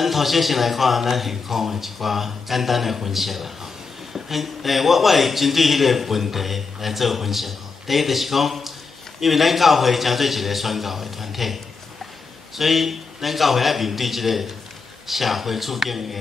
咱头先先来看咱现况的一寡简单的分析啦吼。诶，我我会针对迄个问题来做分析吼。第一就是讲，因为咱教会诚做一个宣教的团体，所以咱教会要面对即个社会处境的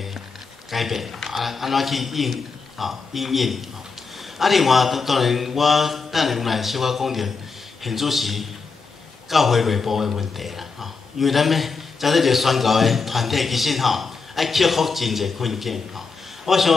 改变，啊，安怎去应吼应应吼。啊，另外当然我等下来小可讲着现主席教会内部的问题啦吼，因为咱要在这个宣教的团体，其实吼爱克服真侪困境吼。我想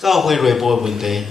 教会内部的问题，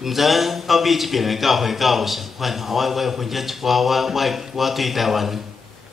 毋知到底即边的教会有相款吼。我我分析一寡我我我对台湾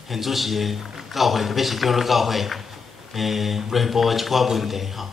现主席的教会，特别是长老教会诶内部的一寡问题吼，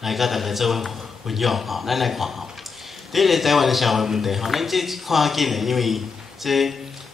来甲大家做分享吼。咱来看吼，第一个台湾的社会问题吼，咱即看较紧的，因为即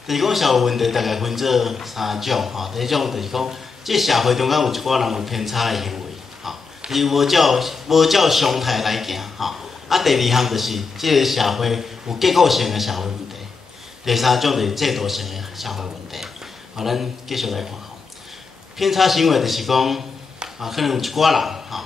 就是讲社会问题大概分做三种吼。第一种就是讲。即社会中间有一寡人有偏差的行为，吼，伊无照无照常态来行，吼。啊，第二项就是即个社会有结构性的社会问题。第三种就是制度性的社会问题。好，咱继续来看吼。偏差行为就是讲，啊，可能有一寡人，吼，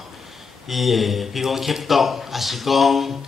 伊会比如讲吸毒，啊是讲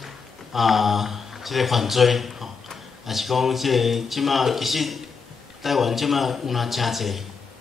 啊，即个犯罪，吼，啊是讲即个即马其实台湾即马有若诚济。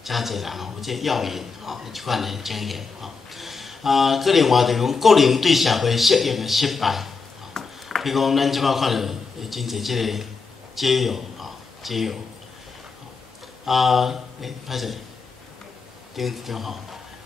真侪人哦，有即谣言吼，即款诶经验吼。啊，个另外就讲个人对社会适应诶失败，吼。比如讲，咱即摆看着真侪即个解友吼，解友。啊，诶，歹势，顶顶吼。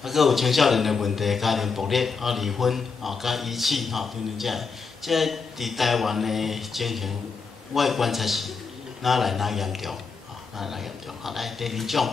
啊，佫有青少年诶问题，家庭暴力啊，离婚吼，甲遗弃吼，等等遮。即伫台湾诶进行外观察是哪来哪严重，吼，哪来哪严重。好，来第二种。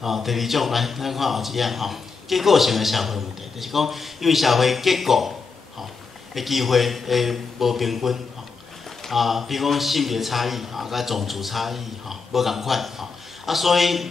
哦，第二种来，咱看后一样吼，结构性的社会问题，就是讲，因为社会结构吼，诶机会诶无平均吼，啊，比如讲性别差异啊，甲种族差异吼，无共款吼，啊，所以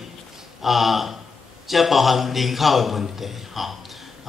啊，即包含人口的问题吼，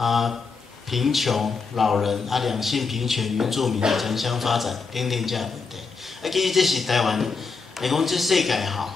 啊，贫穷、老人啊，两性平权、原住民的城乡发展等等遮问题，啊，其实这是台湾，来讲这世界吼。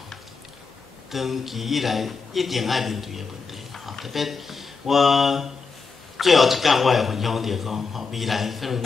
长期以来一定爱面对的问题，吼，特别我最后一讲我会分享着讲，吼，未来可能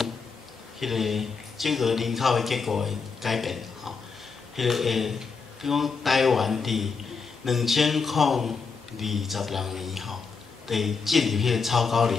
迄个整个人口的结构会改变，吼，迄个诶，比如讲台湾伫两千零二十六年，吼，伫进入迄个超高龄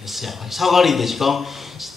的社会，超高龄就是讲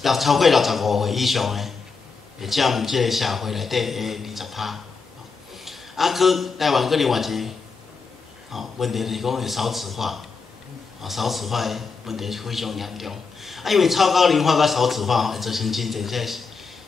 六超过六十五岁以上的，会占即个社会内底诶二十趴。啊，去台湾，搁另外一个，吼问题就是讲会少子化，啊，少子化问题是非常严重。啊，因为超高龄化甲少子化，会造成真侪个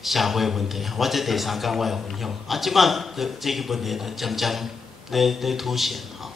社会问题。我这第三讲我会分享。啊，即摆这这个问题就渐渐咧咧凸显，吼。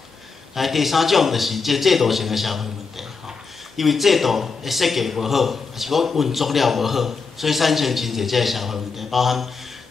来第三种就是即制度性的社会问题，吼。因为制度的设计无好，还是讲运作了无好，所以产生真侪即个社会问题，包含。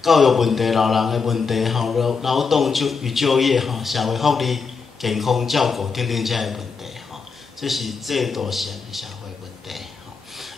教育问题、老人的问题、吼劳劳动就与就业、吼社会福利、健康照顾等等遮个问题，吼，这是制度性的社会问题，吼。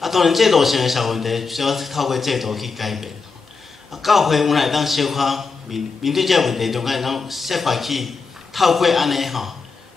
啊，当然制度性的社会问题需要透过制度去改变，吼。啊，教会有来当小可面面对这个问题，中间当设法去透过安尼，吼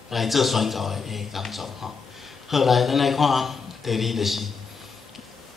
来做宣教的诶工作，吼。好，来咱来看第二就是，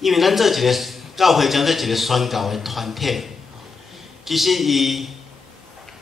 因为咱做一个教会，将做一个宣教的团体。其实伊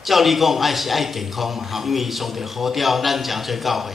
照你讲，爱是爱健康嘛，吼，因为上帝呼召咱诚做教会，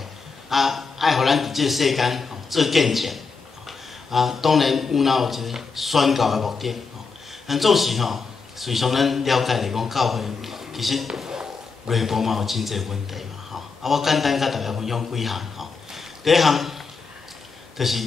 啊，爱互咱伫即个世间吼做见证，啊，当然有哪有一个宣教的目的，吼，但总是吼，随从咱了解来讲，教会其实内部嘛有真侪问题嘛，吼，啊，我简单甲大家分享几项，吼，第一项就是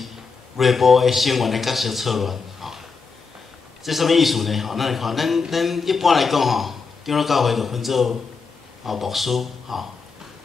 内部的成员的角色错乱。这什么意思呢？吼，咱来看，咱咱一般来讲吼，长老教会就分做吼牧师，吼，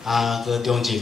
啊，个中职，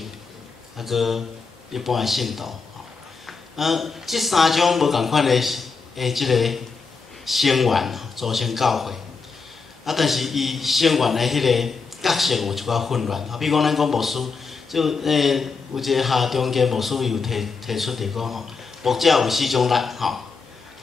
啊个一般的信徒，吼，啊，即三种无共款的诶，即个成员组成教会，啊，但是伊成员的迄个角色有一寡混乱，啊，比如讲咱讲牧师，就诶，有一个下中间牧师又提提出嚟讲吼，牧者有四种力，吼。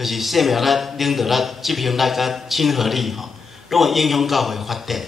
就是生命力、领导力、执行力、甲亲和力吼，拢会影响教会发展。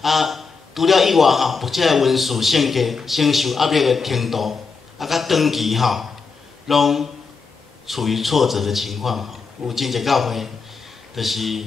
啊，除了以外吼，目前文书性格承受压力的程度啊，甲长期吼，拢处于挫折的情况吼，有真济教会，就是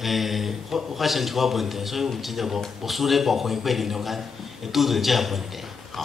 诶发发生一寡问题，所以有真济无无输咧无回过程中间会拄着即个问题，吼，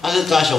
啊，佮加上，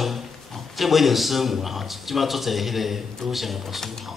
吼，即无一定师母啦吼，即摆做者迄个女性的牧师吼，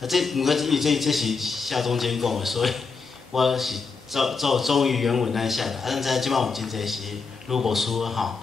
啊，这毋过因为这这是下中间讲的，所以 我是照照忠于原文来写的，啊，咱知即摆有真济是女牧师吼。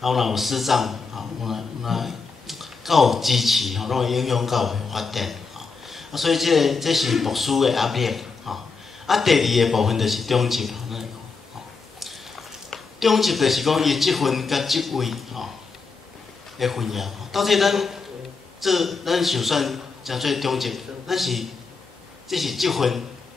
然后有师长，吼，那那较有支持，吼，拢会影响到发展，吼。啊，所以即个这是牧师的压力，吼。啊，第二个部分就是中级，吼。中级就是讲伊积分甲职位，吼，的分野。到底咱这咱就算叫做中级，咱是这是积分，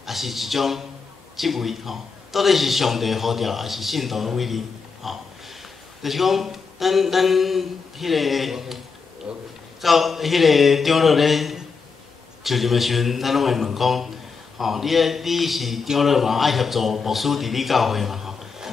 也是一种职位，吼？到底是上帝呼召，还是信徒的威力，吼？就是讲，咱咱迄个到迄个长老咧就任的时阵，咱拢会问讲，吼，你你是长老嘛，爱协助牧师伫你教会嘛，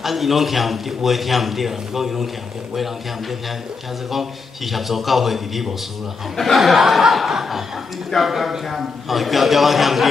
啊，伊拢听毋着，有诶听毋对啦，毋讲伊拢听毋着，有诶人听毋对，听听说讲是协助教会伫你牧师啦，吼。你调调听。吼，调调我听毋着。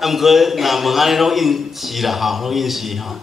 啊，毋过若问安尼拢应是啦，吼，拢应是吼，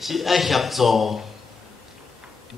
是爱协助。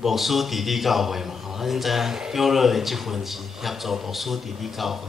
牧师伫你教会嘛，吼，咱知影长老的即份是协助牧师伫你教会，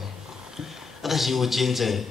啊，但是有真济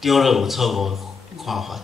长老有错误看法，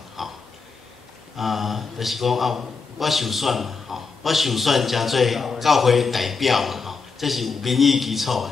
吼，啊，就是讲啊，我受选嘛，吼，我受选诚做教会代表嘛，吼，这是有民意基础的，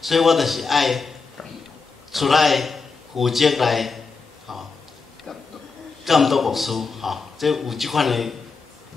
所以我就是爱出来负责来，吼，监督牧师，吼，这有即款的。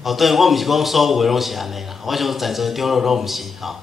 哦，对，我毋是讲所有诶拢是安尼啦，我想在座长老拢毋是吼，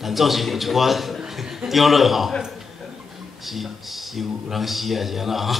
但总是有一寡 长老吼，是是有人是啊是安怎吼，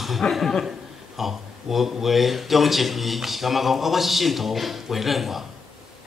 吼，有有诶中级伊是感觉讲，啊，我是信徒委任我，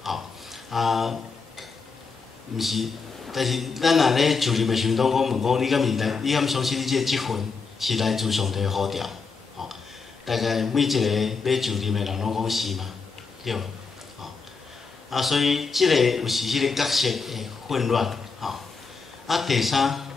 吼，啊，毋是，但是咱若咧就任诶时阵，讲问讲，你敢是来，你敢相信你即个积分是来自上帝呼召，吼，大概每一个要就任诶人拢讲是嘛，对。啊，所以即个有时迄个角色会混乱，吼。啊，第三，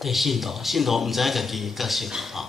第信徒，信徒毋知影家己角色，吼。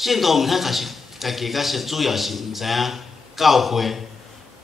信徒毋知影家己家己角色，主要是毋知影教会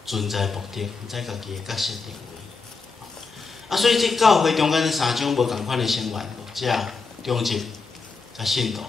存在目的，毋知家己角色定位。啊，所以即教会中间的三种无共款的成员，即者中级甲信徒，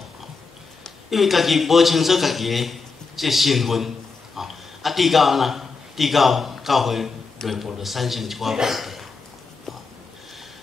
因为家己无清楚家己的即身份，啊。啊，地到安那？地到教会内部就产生一寡问题，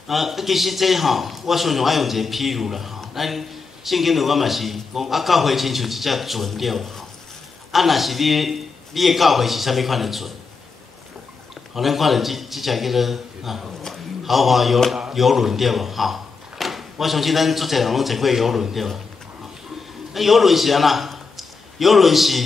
啊，其实这吼，我常常爱用一个譬如啦，吼，咱圣经里我嘛是讲，啊，教会亲像一只船着，吼，啊，若是你你的教会是啥物款的船？吼，咱看着即即只叫做啊，豪华游游轮着无？吼，我相信咱做侪人拢坐过游轮着无？啊，游轮是安那？游轮是。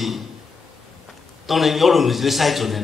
当然，游轮是咧驶船的人，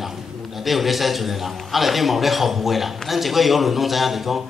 内底有咧驶船的人，啊，内底嘛有咧服务的人。咱坐过游轮拢知影，就讲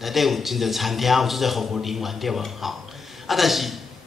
内底有真侪餐厅，有真侪服务人员，对无？吼，啊，但是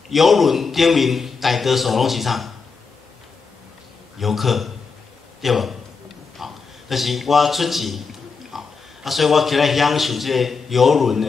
游轮顶面大多数拢是啥？游客，对无？吼，就是我出钱，吼，啊，所以我起来享受即个游轮的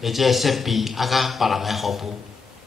的即个设备，啊，甲别人来服务，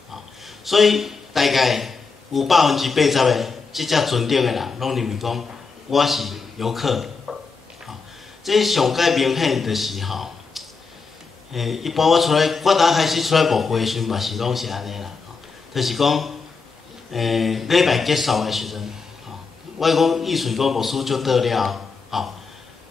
吼，所以大概有百分之八十的。即只船顶的人，拢认为讲我是游客，吼，这上界明显就是吼，诶，一般我出来，我当开始出来牧会时阵，嘛是拢是安尼啦，吼，就是讲，诶，礼拜结束的时阵，吼，我讲意思讲牧师就倒了，吼，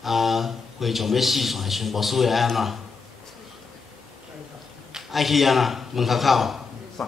啊，会场要四散的时阵，牧师会安怎？爱去安怎？门口口。送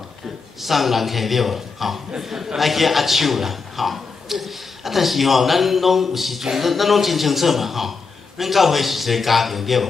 送人客了，吼，爱去握手啦，吼。啊，但是吼，咱拢有时阵，咱咱拢真清楚嘛，吼。咱教会是一个家庭，对无？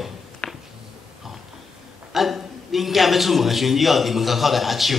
吼。啊，恁囝要出门的时阵，你要伫门口口来阿手，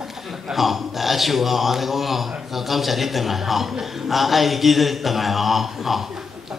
吼，来阿手吼，啊，你讲吼，感谢你转来吼，啊，爱伊记得转来吼，吼。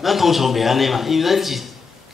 咱通常袂安尼嘛，因为咱是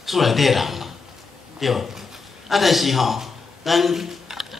厝内底人嘛，对无？啊，但是吼，咱。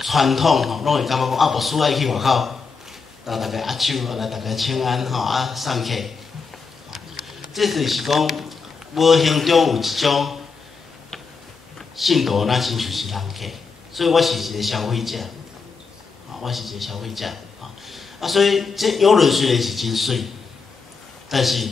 传统吼，拢会感觉讲啊，无需要去外口，甲大家阿手，来大家请安吼，啊，送客。这就是讲，无形中有一种信徒，咱亲像是人客，所以我是一个消费者，啊，我是一个消费者，啊，啊，所以这游轮虽然是真水，但是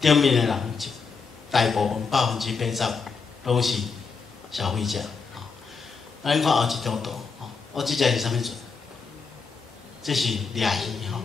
顶面的人大部分百分之八十拢是消费者，啊，咱看后一张图，啊，我即只是啥物船？这是掠鱼吼，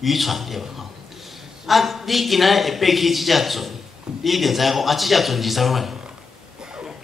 渔船对吧？吼，啊，你今仔会爬去即只船，你一定知影讲啊，即只船是啥物？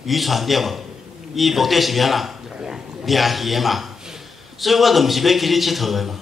渔船对无？伊目的是啥啦？掠鱼的嘛。所以我就毋是要去你佚佗的嘛。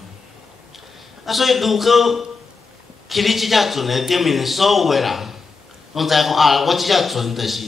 啊，所以如果去你即只船的顶面的所有的人，拢知影讲啊，我即只船就是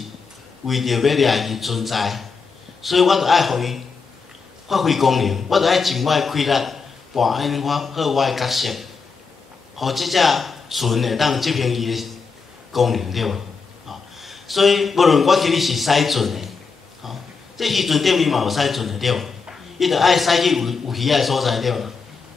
为着要掠鱼存在，所以我着爱互伊发挥功能，我着爱尽我的气力，扮演我好我的角色，互即只船会当执行伊的功能对无？所以，无论我去你是驶船的，吼，这渔船顶面嘛有驶船的对，伊着爱驶去有有鱼的所在对，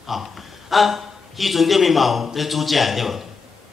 吼，啊，渔船顶面嘛有咧煮食的对，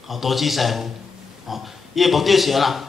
吼，多子师傅，吼，伊的目的是啥？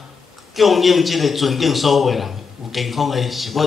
供应即个船顶所有的人有健康的食物，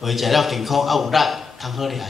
互伊食了健康，啊有力，通好掠鱼，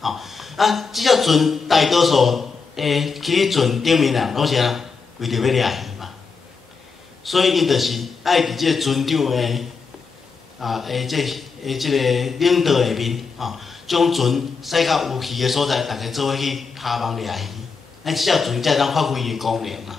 吼，啊，即只船大多数诶去船顶面人拢是啥？为着要掠鱼。所以，伊著是爱伫即个船长的啊，诶，即诶，即个领导下面，吼，将船驶到有鱼的所在，逐个做伙去下网掠鱼，咱即只船才当发挥伊的功能嘛，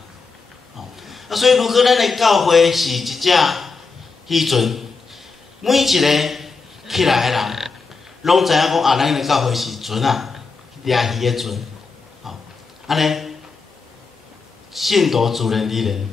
吼。啊，所以如果咱的教会是一只渔船，每一个起来的人，拢知影讲啊，咱的教会是船啊，掠鱼的船，吼，安尼，信徒自然而然。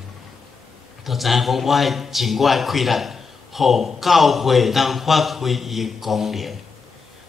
就知影讲，我爱尽我诶气力，互教会当发挥伊诶功能。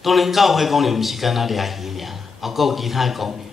当然，教会功能毋是干那掠鱼尔，还佫有其他诶功能。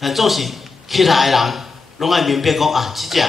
但总是起来诶人，拢爱明白讲啊，即只、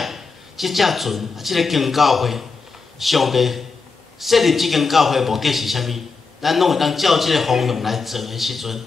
即只船、啊，即个经教会，上帝设立即间教会目的是啥物？咱拢会当照即个方向来做诶时阵，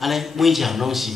安尼每一项拢是，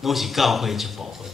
拢是教会一部分，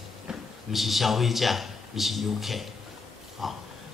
毋是消费者。毋是游客，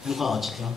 咱看后一张，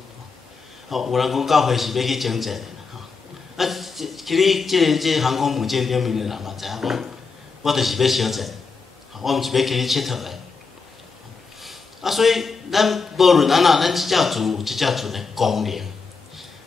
吼，有人讲教会是要去征战的，吼，啊，其实即个即个航空母舰顶面的人嘛，知影讲，我就是要小战，我毋是要去你佚佗的，啊，所以咱无论安怎，咱即只船有即只船的功能，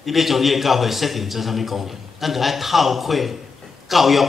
你要将你的教会设定做啥物功能，咱着爱透过教育，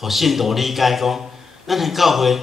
互信徒理解讲，咱的教会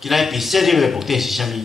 今仔被设立的目的是啥物？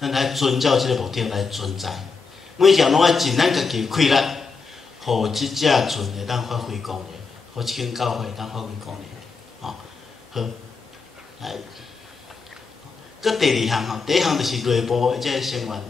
咱来遵照即个目的来存在，每项拢爱尽咱家己气力，互即只船会当发挥功能，互即间教会当发挥功能，吼，好，来，搁第二项吼，第一项就是内部即个成员，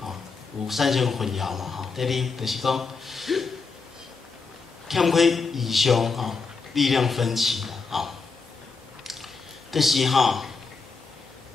吼，有产生混淆嘛，吼，第二就是讲，欠缺异象吼，力量分歧啦，吼，就是吼。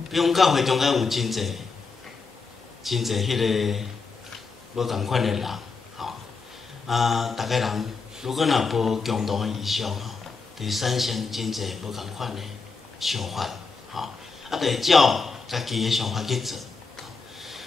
比如教会中间有真济、真济迄个无共款的人，吼啊，逐个人如果若无共同的意向吼，伫产生真济无共款的想法，吼啊，会照家己的想法去做。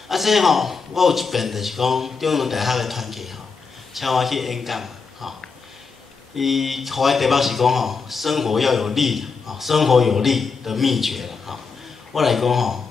啊，即吼，我有一遍就是讲中央大学的团体吼，请我去演讲，吼，伊互的题目是讲吼，生活要有力，吼，生活有力的秘诀啦，吼。我来讲吼，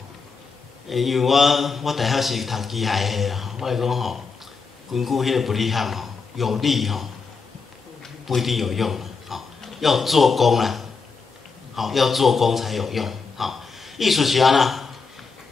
诶，因为我我大学是读机械系啦，我来讲吼，根据迄个物理学吼，有力吼不一定有用吼，要做工啦，吼，要做工才有用，吼，意思是安那？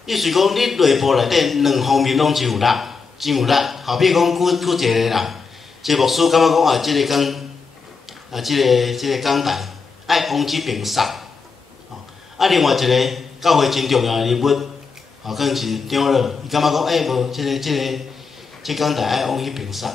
意思讲你内部内底两方面拢真有力，真有力，好比讲举举一个人，一个牧师感觉讲啊，即个讲啊，即个即个讲台爱往即边杀，吼，啊，另外一个。教会真重要的人物，啊，可能是长老，伊感觉讲，哎，无，即个、即个、即讲台爱往迄边杀。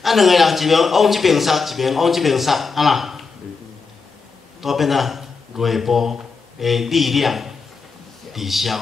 啊，两个人一边往即边杀，一边往即边杀，啊啦？都变成内部的力量抵消，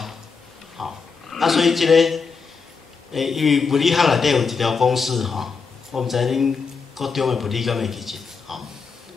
好。啊，所以即个，诶，因为物理学内底有一条公式，吼，我毋知恁高中的物理敢会记住，吼。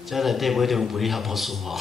即内底买着物理学博士，吼。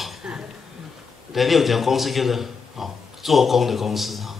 内底有一条公式叫做。吼做工的公式哈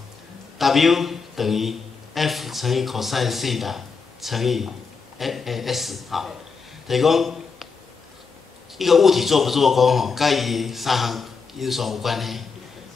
，W 等于 f 乘以 cos 西塔乘以 a a s 哈，等于讲一个物体做不做功吼，甲伊三项因素有关系。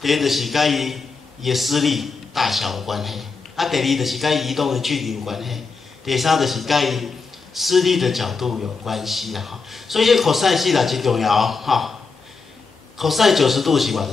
第一就是甲伊伊的施力大小有关系，啊，第二就是甲伊移动的距离有关系，第三就是甲伊施力的角度有关系啦哈。所以 cos 西塔真重要哈。cos 九十度是偌济？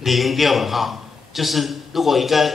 零对嘛哈？就是如果一个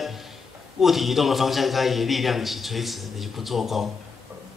物体移动的方向，甲伊的力量是垂直，你就不做功，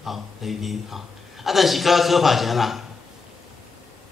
好等于零哈。啊，但是较可怕是安那？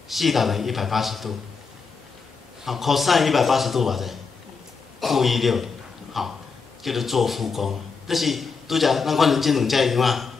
四等于一百八十度，好，cos 一百八十度偌济？负一六，好，叫做做负功。就是拄则咱看即两只样啊，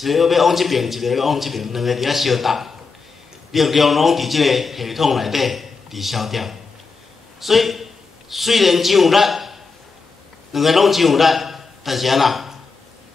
一个要往即边，一个要往即边，两个伫遐相搭，力量拢伫即个系统内底抵消掉。所以虽然真有力，两个拢真有力，但是安那？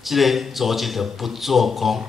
即个组织着不做功。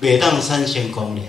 袂当产生关联，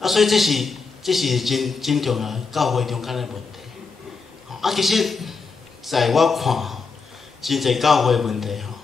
啊，所以这是这是真真重要教会中间的问题。啊，其实在我看吼，真侪教会问题吼，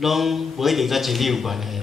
拢无一定甲真理有关系。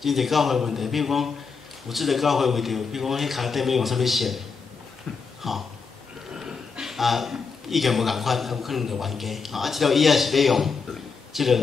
真侪教会问题，比如讲有即个教会为着，比如讲迄骹底要用啥物线，啊，意见无共款，啊，有可能就冤家。吼，啊，即条椅啊是要用即个。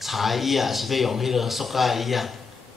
茶椅啊，是要用迄个塑胶椅啊，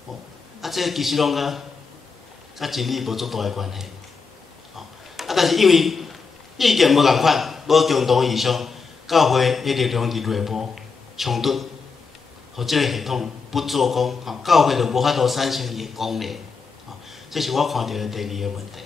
哦，啊，这其实拢甲甲真理无足大诶关系，哦，啊，但是因为意见无共款，无共同意向，教会一力量伫内部冲突，互即个系统不做功，吼，教会就无法度产生伊诶功能，吼，这是我看到诶第二个问题，吼。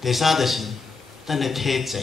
第三就是咱的体制，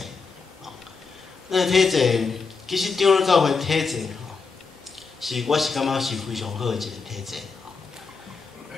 咱的体制。其实长老教会体制吼，是我是感觉是非常好的一个体制，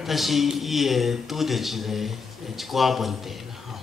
但是伊会拄着一个一寡问题啦吼。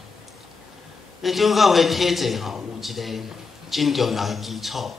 咱长老教会体制吼有一个真重要的基础，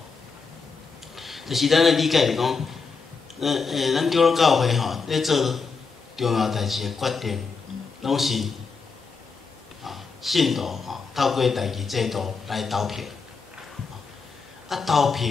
就是咱的理解是讲，呃诶，咱长老教会吼咧做重要代志的决定，拢是信徒吼透过代志制度来投票。啊，投票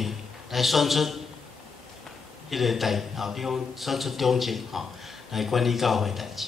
来选出迄个代，吼，比如讲选出中正，吼，来管理教会代志。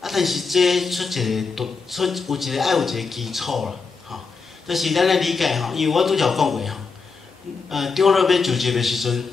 啊，但是这出一个独，出有一个爱有一个基础啦，吼，就是咱来理解吼，因为我拄则有讲过吼，呃，长老要就职的时阵，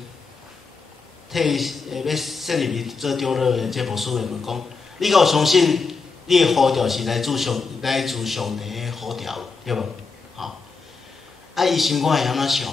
替诶要设立做长老的这牧师会问讲，你敢有相信你的呼召是来自上来自上帝的呼召，对无？吼啊！伊心肝会安怎想？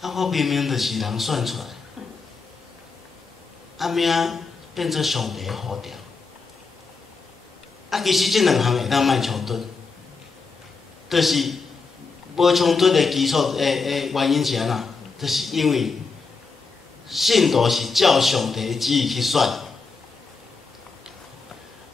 啊！我明明就是人选出来，啊命变做上帝呼召。啊！其实即两项会当卖冲突，就是无冲突的基础诶诶原因是安怎？就是因为信徒是照上帝旨意去选。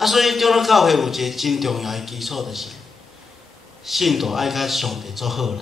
啊！所以长老教会有一个真重要的基础，就是。信徒爱甲上帝做好啦，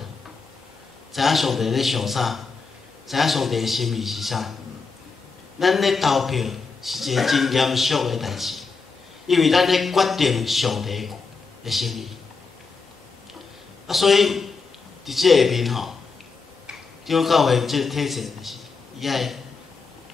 知影上帝咧想啥，知影上帝诶心意是啥。咱咧投票是一个真严肃诶代志，因为咱咧决定上帝诶心意。啊，所以伫即下面吼，教会即个体制就是，伊爱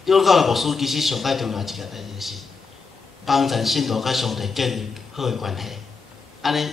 教会牧师其实上摆重要一件代志，帮助信徒甲上帝建立好诶关系，安尼。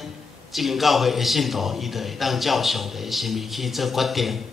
即间教会的信徒，伊就会当照上帝的心意去做决定，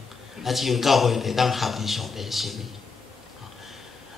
啊，即间教会会当合乎上帝的心意。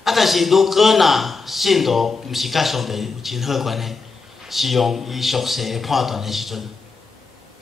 啊，但是如果若信徒毋是甲上帝有真好关系，是用伊熟悉的判断的时阵，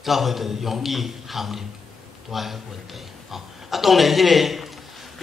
教会就容易陷入大个问题。吼，啊，当然，迄个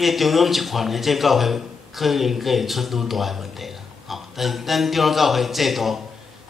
迄个中央集权的这教会，可能佫会出愈大个问题啦。吼，但咱中央教会制度。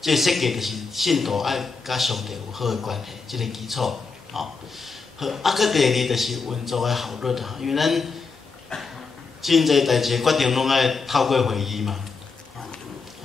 即设计就是信徒爱甲上帝有好的关系，即个基础，吼。好，啊，搁第二就是运作诶效率啊，因为咱真侪代志决定拢爱透过会议嘛，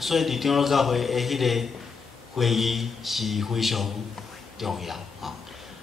所以伫长老教会诶迄个会议是非常重要，吼。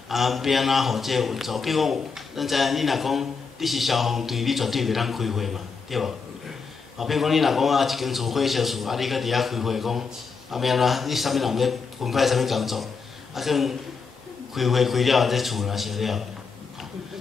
啊，要安怎互即个运作？比如讲，咱知影你若讲你是消防队，你绝对袂当开会嘛，对无？啊，比如讲你若讲啊，一间厝火烧厝，啊，你搁伫遐开会讲。啊，免啦，你啥物人要分派啥物工作，啊，算开会开了，这厝若烧了，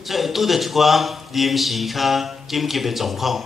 所以拄着一寡临时较紧急的状况，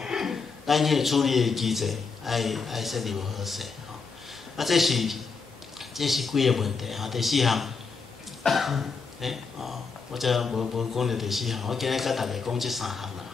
咱迄个处理的机制，爱爱设立无好势，吼。啊，这是这是几个问题，吼，第四项，诶，哦，我则无无讲着第四项，我今日甲大家讲即三项啦，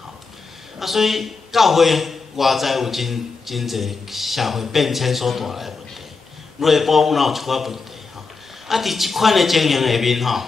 啊，所以教会外在有真真侪社会变迁所带来的问题，内部有有一寡问题，吼。啊，伫即款的情形下面，吼，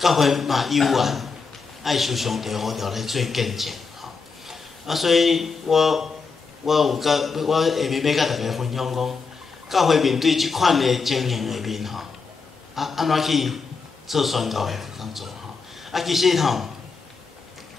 教会嘛有啊，爱受上帝呼召来做见证，吼。啊，所以我我有甲我下面要甲大家分享讲，教会面对即款的情形下面，吼，啊，安怎去做宣教的工作，吼。啊，其实吼。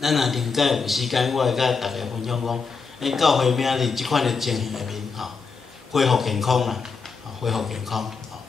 咱若另解有时间，我会甲大家分享讲，诶，教会明日即款的情形内面，吼，恢复健康啦，吼，恢复健康，吼，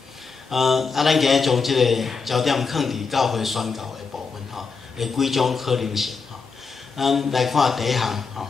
呃，啊，咱今日将即个焦点放伫教会宣教的部分，吼，诶，几种可能性，吼，咱来看第一项，吼，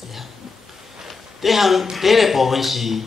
第一项，第一项第一个部分是，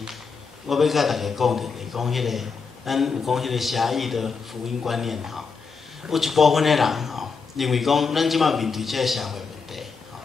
我要甲大家讲的，是讲迄个，咱有讲迄个狭义的福音观念，吼，有一部分的人，吼。认为讲，咱即摆面对即个社会问题，吼，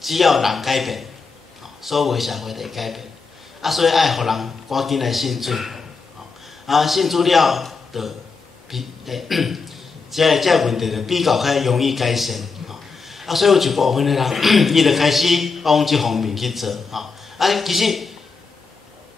只要人改变，吼，所有社会会改变。啊，所以爱互人赶紧来信主，吼，啊，信主了，就比诶，即个即个问题就比较较容易改善，吼。啊，所以有一部分的人，伊就开始往即方面去做，吼。啊，其实，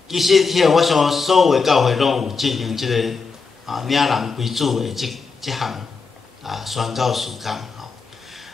其实迄个我想，所有的教会拢有进行即个啊，领人归主的即即项。啊，宣教时间吼，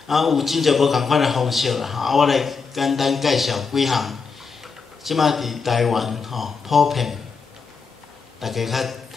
啊有真侪无共款的方式啦，吼，啊我来简单介绍几项，即马伫台湾吼普遍，大家较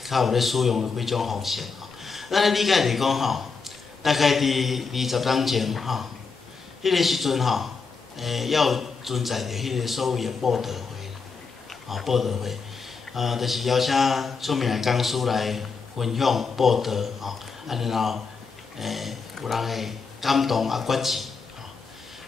较有咧使用诶几种方式吼。咱咧理解嚟讲吼，大概伫二十当前吼，迄个时阵吼，诶要存在着迄个所谓诶报道会，吼报道会，啊，就是邀请出名的讲师来分享报道吼，啊然后。诶，有人会感动啊，决志，吼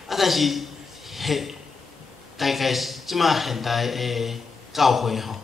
啊！但是迄大概即马现代诶教会吼，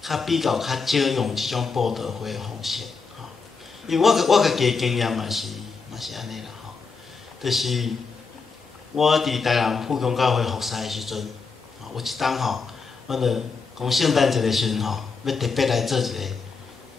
较比较较少用即种报道会诶方式，吼。因为我我家己经验嘛是嘛是安尼啦，吼。就是我伫台南富强教会服侍诶时阵，吼，有一当吼，我着讲圣诞节诶时阵吼，要特别来做一个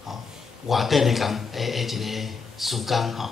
吼外展诶工诶诶一个。时间吼，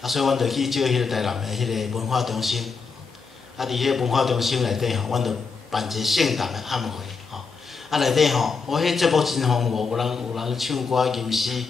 啊，所以阮着去借迄个台南的迄个文化中心，啊，伫迄个文化中心内底吼，阮着办一个盛大的晚会吼，啊，内底吼，我迄节目真丰富，有人有人唱歌吟诗，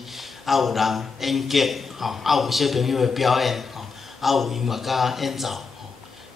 啊，有人演剧吼，啊，有小朋友的表演吼，啊，有音乐家演奏吼，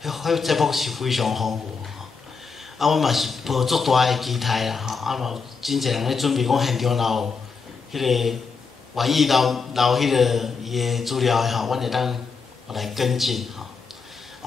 迄迄节目是非常丰富吼，啊，阮嘛是抱足大的期待啦吼，啊，嘛真侪人咧准备讲现场有迄个。万一留留迄个伊的资料吼，阮会当来跟进吼。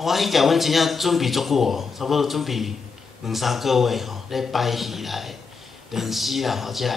我迄届阮真正准备足久哦，差不多准备两三个月吼，咧摆戏来练习啦，或者吼。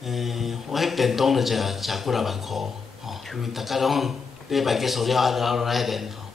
嗯，我迄便当着食食几若万箍吼，因为逐家拢礼拜结束了啊，然后来练吼。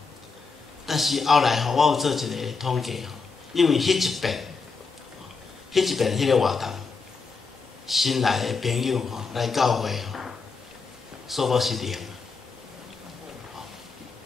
但是后来吼，我有做一个统计吼，因为迄一遍，迄一遍迄个活动。新来的朋友吼，来教会吼，数目是零，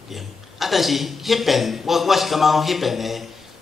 零。啊，但是迄边我我是感觉，迄边的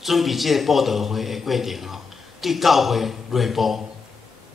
准备即个报道会的过程吼，对教会内部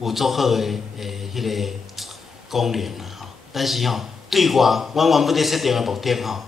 有足好的诶迄个功能啦吼。但是吼，对外阮原本咧设定的目的吼，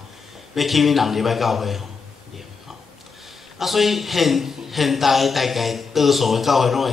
要吸引人入来教会吼，零吼。啊，所以现现代大概多数的教会拢会。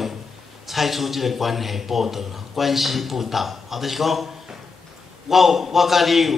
采取即个关系报道关系布道，吼，就是讲，我我甲你有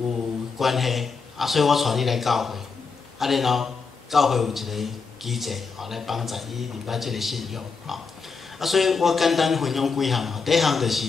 有关系，啊，所以我带你来教会，啊，然后教会有一个机制，吼，来帮助你明白即个信仰，吼，啊，所以我简单分享几项，吼，第一项就是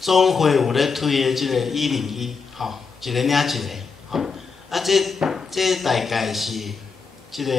总会有咧推的即个一零一，吼，一个领一个，吼，啊，这这大概是即个。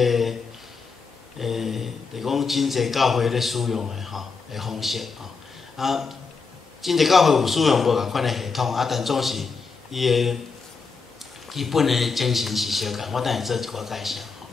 诶，就讲真济教会咧使用诶吼诶方式吼，啊，真济教会有使用无共款诶系统，啊，但总是伊诶基本诶精神是相共，我等下做一寡介绍吼。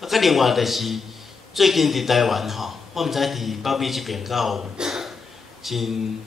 啊，佮另外就是最近伫台湾吼，我毋知伫北美即边敢有真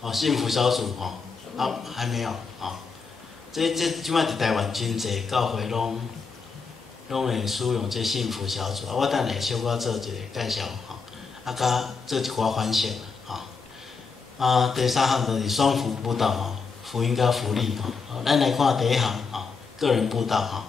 哦幸福小组吼，啊还没有吼。这这即摆伫台湾真济教会拢拢会使用这幸福小组，啊我等下小可做一个介绍吼，啊甲做一寡反省吼。啊第三项就是双福布道吼，福音甲福利吼。咱来看第一项吼，个人布道吼。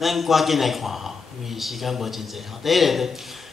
咱赶紧来看吼，因为时间无真济吼。第一个，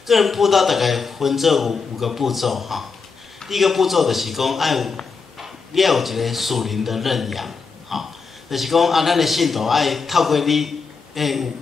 个人布道大概分做五五个步骤吼。第一个步骤就是讲爱有，你要有一个属灵的认养吼，就是讲啊，咱的信徒爱透过你诶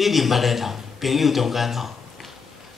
你认捌的人朋友中间吼，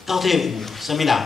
到底有啥物人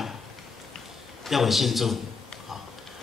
要会信主吼，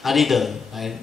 啊，你着来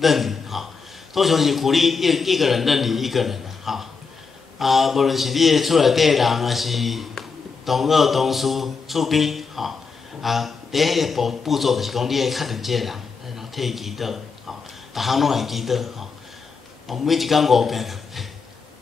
认领吼。通常是鼓励一一个人认领一个人的哈。啊，无论是你诶厝内底人，还是同学、同事、厝边，吼，啊，第一个步步骤就是讲，你会确定即个人，然后替伊祈祷，吼，逐项拢会祈祷，吼，我，每一工五遍，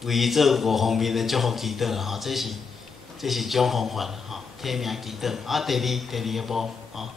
为伊做五方面诶祝福祈祷，吼，这是这是种方法啦，吼，替名祈祷。啊，第二第二个步，吼，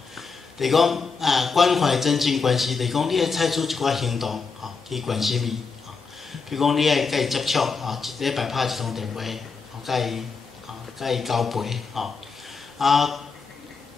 就是讲啊，关怀增进关系，就是讲你会采取一寡行动，吼，去关心伊。吼比如讲，你爱甲伊接触，吼，一礼拜拍一通电话，吼，甲伊，吼，甲伊交陪，吼，啊，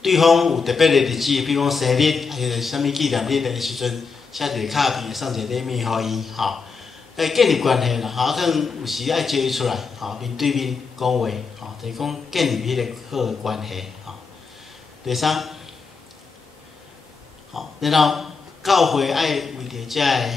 对方有特别的日子，比如讲生日，还是啥物纪念日的时阵，写一个卡片，送一个礼物互伊，吼，甲伊建立关系啦，吼，可能有时爱招伊出来，吼，面对面讲话，吼，就是讲建立迄个好的关系，吼。第三，吼，然后教会爱为着遮个。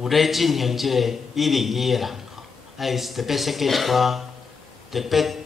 有咧进行即个一零一的人，吼，爱特别设计一寡特别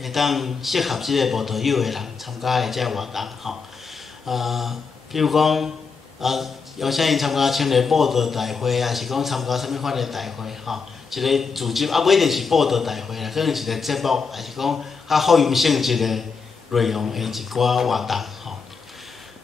会当适合即个无导友的人参加的即个活动，吼，啊，比如讲，啊，邀请伊参加青年报道大会，还是讲参加啥物款的大会，吼，一个组织，啊，不一定是报道大会啦，可能一个节目，还是讲较好用性质的内容的一寡活动，吼，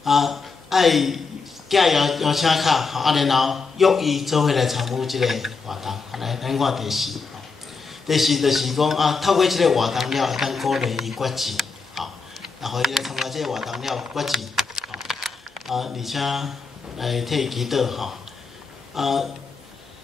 啊，爱。寄邀邀请卡，吼，啊，然后约伊做伙来参与即个活动，来咱看第四，吼，第四就是讲啊，透过即个活动了，会当鼓励伊决志，吼，然后伊来参加即个活动了，决志，吼，啊，而且来替伊祈祷，吼，啊，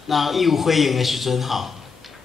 那伊有回应的时阵，吼，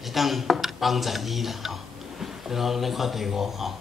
会当帮助伊啦，吼，然后咱看第五，吼，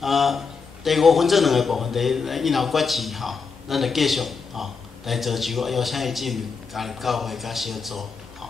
啊，第五分做两个部分，第一，伊若决志，吼。咱就继续吼来做就邀请伊进入加入教会甲小组吼。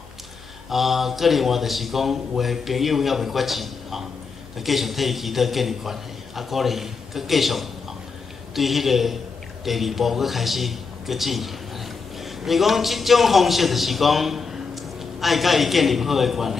啊，个另外就是讲有诶朋友要未决志吼，就继续替伊祈祷建立关系，啊，鼓励伊继续吼对迄个第二步佫开始佫进行。是讲即种方式就是讲爱甲伊建立好诶关系，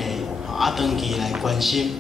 啊，长期来关心，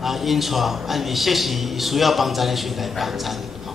啊，引带，啊，伊适时需要帮助诶时来帮助，吼，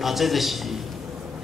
啊，这就是。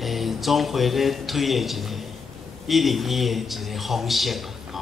诶，总会咧推的一个一零一的一个方式啊，吼，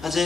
啊，这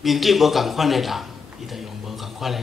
面对无共款的人，伊就用无共款的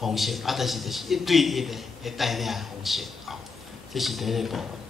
方式，啊，但是就是一对一的来带领的方式，吼，这是第一部分。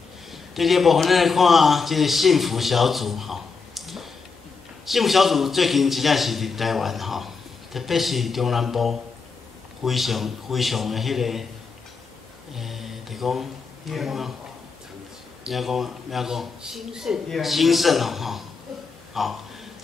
第二部分咱来看，即个幸福小组，吼，幸福小组最近真正是伫台湾，吼，特别是中南部非常非常的迄个，诶，就讲。咩讲？咩讲？兴盛，兴盛哦，吼，吼，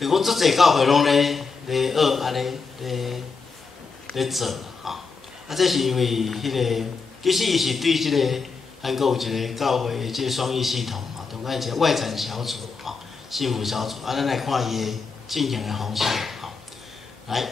就讲足济教会拢咧咧学安尼咧咧做啦，吼。啊，这是因为迄个，其实伊是对即个韩国有一个教会的即个双语系统吼，同款一个外展小组吼，幸福小组。啊，咱来看伊的进行的方式，吼。来，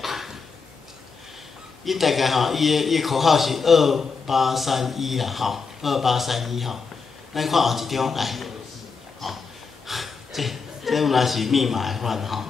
伊大概吼，伊的伊的口号是二八三一啦，吼，二八三一吼。咱看后一张来，吼，这这有若是密码的款吼。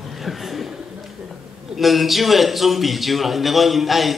两周的准备周啦，因为讲因爱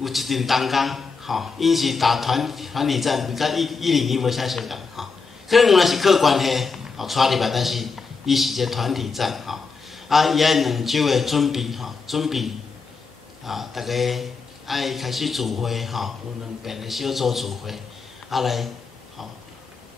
有一阵当工，吼，因是打团团体战，你看一一零一无啥相共，吼。可能若是客观的，吼，带入来，但是伊是一个团体战，吼。啊，伊爱两周的准备，吼，准备啊，逐个爱开始聚会，吼，有两边的小组聚会，啊来。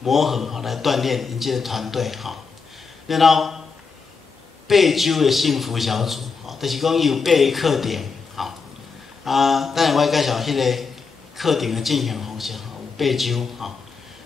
磨合吼来锻炼因即个团队吼，然后八周的幸福小组吼，就是讲伊有八个课点吼，啊，等下我介绍迄个课程的进行方式吼，有八周吼，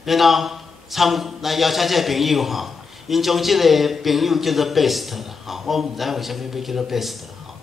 然后参来邀请这个朋友吼，因将这个朋友叫做 best 啦吼，我毋知为虾米要叫做 best 吼，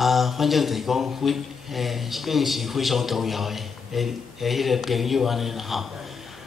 啊，反正就是讲非诶，更是非常重要诶，诶诶，迄个朋友安尼啦吼，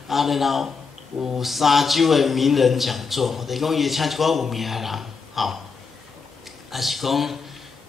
啊，然后有三周的名人讲座，就是讲伊请一寡有名诶人吼，啊是讲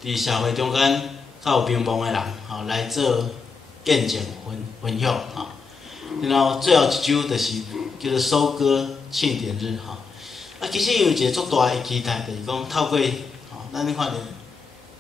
伫社会中间较有名望诶人吼来做。见证分分享哈，然后最后一周就是叫做收割庆典日哈。啊，其实有一个足大的期待，就是讲透过吼，咱咧看着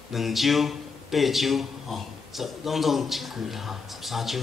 两周、八周吼，十拢总一季哈，十三周，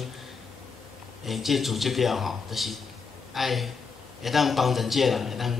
诶，即组织了吼，就是爱会当帮助即个人会当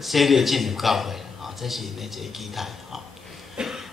洗礼进入教会吼，这是咱一个期待吼。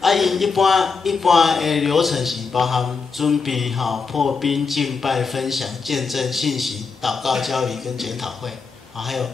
啊，因一般一般诶流程是包含准备吼破冰、敬拜、分享、见证、信息、祷告、教育跟检讨会，啊，还有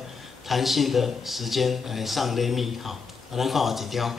弹性的时间来上内密，吼。啊，咱看下一张。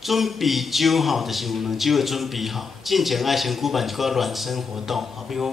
准备周吼，就是有两周的准备吼，进前爱先举办一个暖身活动，吼，比如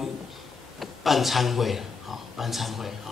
办餐会啦，吼，办餐会，吼。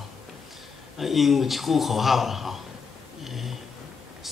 啊，因有一句口号啦，吼。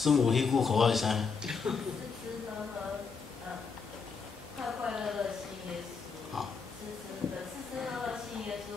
师母，迄句口号是啥？吃吃喝喝，呃，快快乐乐信耶稣。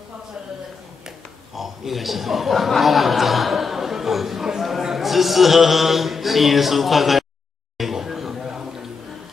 快快乐乐见天。好，应该是。我们这，吃吃喝喝信耶稣，快快。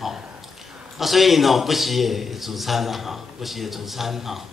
好。啊，所以呢，不惜主餐了哈，不惜主餐哈，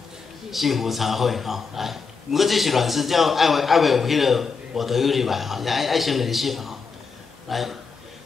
幸福茶会哈，来，毋过这是软是，叫爱为爱为有迄个无得有入来哈，也爱爱心人性哈。来，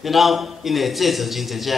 然后因为这次真侪只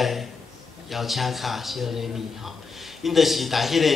邀请卡小礼物吼，因着是带迄个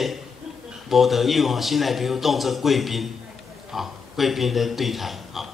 无得有吼，新来朋友当做贵宾，吼，贵宾的对台吼，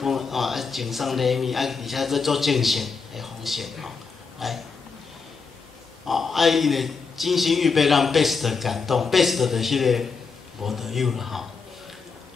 讲哦啊赠送礼物啊，而且做做正式的方式吼，来，哦啊因为精心预备让 best 感动，best 的迄个无得有啦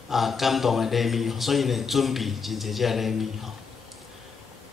吼，啊感动的礼物，所以呢准备真侪只礼物吼。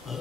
呃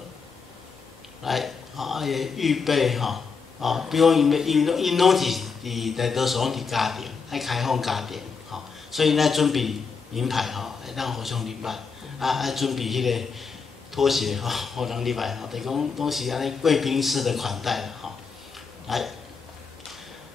来，啊，也预备哈，啊，比如因因因拢是伫大多数拢伫家庭，爱开放家庭，吼，所以咱准备名牌吼，来当互相礼拜，啊，爱准备迄个拖鞋哈，互相礼拜，哈，等于讲都是安尼贵宾式的款待哈，来，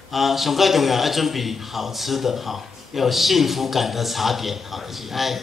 啊，上个重要爱准备好吃的，哈，有幸福感的茶点，吼，就是爱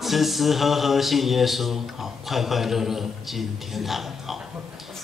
吃吃喝喝信耶稣，好，快快乐乐进天堂，好。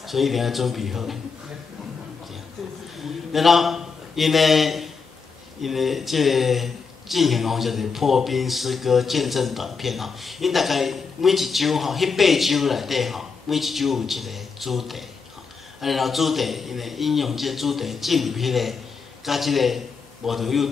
所以一定要准备好。然后，因为因为这进行方就是破冰诗歌见证短片吼，因大概每一周吼，迄八周内底吼，每一周有一个主题吼，啊，然后主题因为应用这主题进入迄个，甲即个无头有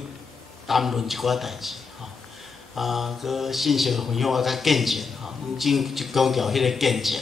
谈论一寡代志吼，啊，个信息的分享啊，甲见证吼，因真就强调迄个见证。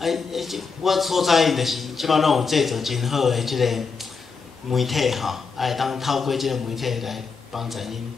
哎哎，即我所在就是即摆拢有制作真好诶，即个媒体吼，哎，当透过即个媒体来帮助因，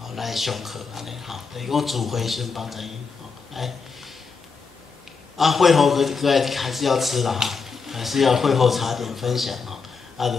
吼来上课安尼吼，等于讲指挥时帮助因，吼，来，啊，会后个个还是要吃啦哈，还是要会后茶点分享吼，啊，着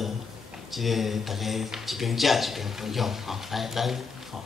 即个大家一边食一边分享吼，来咱吼，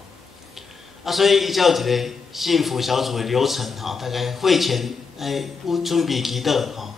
啊，所以依照一个幸福小组的流程吼，大概会前。诶，有准备祈祷吼，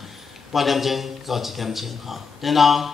八点钟到一点钟吼，然后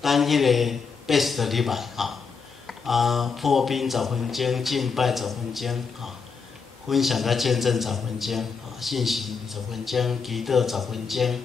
等迄个 best 礼拜吼，啊破冰十分钟，敬拜十分钟吼，分享甲见证十分钟吼，信息十分钟，祈祷十分钟，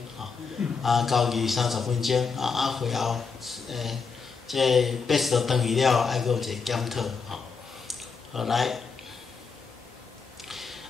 啊交二三十分钟，啊啊会后诶，即 best 等于了，爱有一个检讨吼，好来。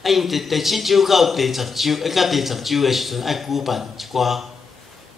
啊，因第第七周到第十周，一到第十周的时阵，爱举办一寡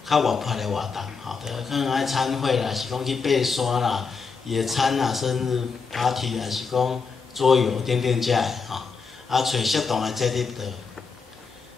较活泼的活动，吼，可能爱餐会啦，是讲去爬山啦、野餐啦、生日 party 啦，是讲桌游等等遮的，吼，啊，找适当的节日的，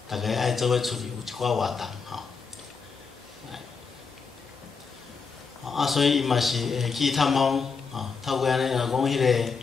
大家爱做伙出去有一寡活动，吼，啊，所以伊嘛是会去探访，吼，透过安尼若讲迄个。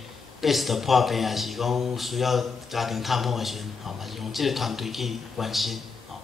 best 破病也是讲需要家庭探访的时阵，吼嘛是用即个团队去关心，吼。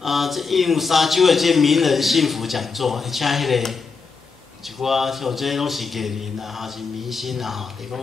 啊，这应三周的这名人幸福讲座，请迄个一寡像这拢是艺人啊，还是明星啊，吼，是讲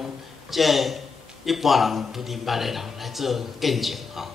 这一般人不明白的人来做见证，吼，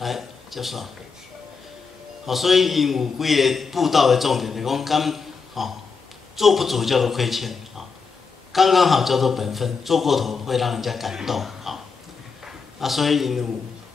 来接算。哦，所以因有几个布道的重点，就讲刚，吼，做不足叫做亏欠，吼，刚刚好叫做本分，做过头会让人家感动，吼，啊，所以因有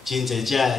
真侪只的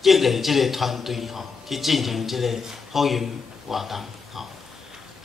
激励即个团队，吼，去进行即个福音活动，吼，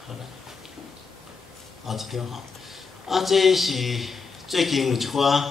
好啦，后一张吼，啊，这是最近有一寡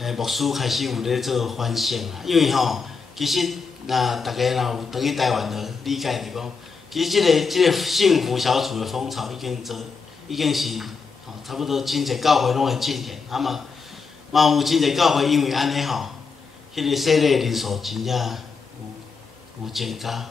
诶牧师开始有咧做反省啦，因为吼。其实，那大家若有等于台湾的理解是讲，其实即个即个幸福小组的风潮已经做，已经是吼差不多真侪教会拢会进行，啊嘛，嘛有真侪教会因为安尼吼，迄个洗礼人数真正有有增加，啊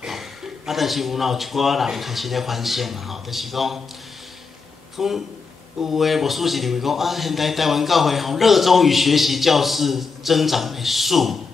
但是有若有一寡人开始咧反省啦，吼，就是讲，讲有诶牧师是认为讲啊，现在台湾教会吼热衷于学习教士增长的数。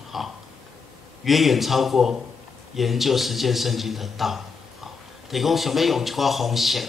远远超过研究实践圣经的道，吼，是讲想要用一寡方式，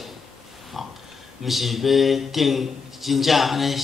吼，毋是要定真正安尼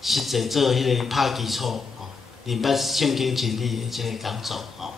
实际做迄个拍基础，吼，明白圣经真理的即个工作，吼。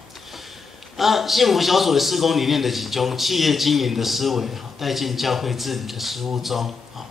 啊，幸福小组的施工理念就是将企业经营的思维，哈，带进教会治理的实务中，吼，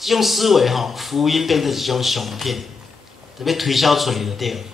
这种思维，吼，福音变成一种商品，特别推销出去就对。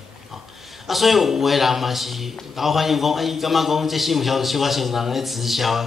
啊，所以有诶人嘛是老反映讲，哎，伊感觉讲这幸福小组小可像人咧直销，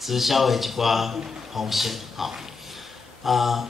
直销诶一寡方式，吼。啊，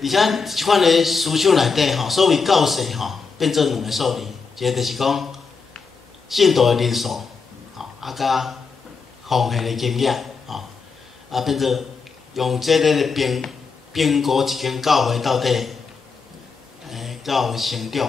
而且即款诶需求内底吼，所谓教势吼，变做两个数字，一个就是讲信徒诶人数，吼，啊甲奉献诶经验，吼，啊变做用即个咧评评估一间教会到底诶教成长。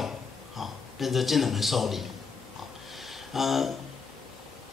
变做这两个数字，吼，呃，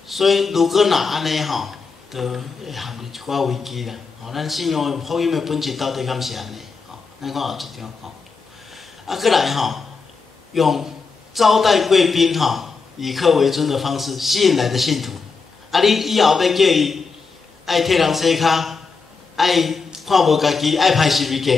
所以如果若安尼吼，就会陷入一寡危机啦。吼，咱信用福音的本质到底敢是安尼？吼，咱看后一张吼，啊，过来吼，用招待贵宾吼，以客为尊的方式吸引来的信徒。啊，你以后要叫伊爱替人洗骹，爱看无家己，爱拍视频过，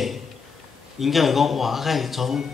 因可能讲哇，开始从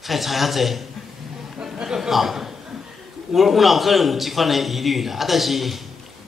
开始差遐济。啊，有有哪有可能有即款的疑虑啦？啊，但是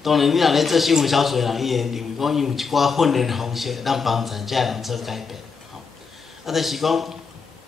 当然，你若咧做新闻小组的人，伊会认为讲，伊有一寡训练方式，让帮助遮人做改变。吼，啊，但是讲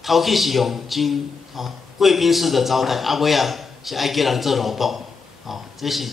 头起是用真吼贵宾式的招待，啊尾啊是爱叫人做萝卜，吼，这是一个。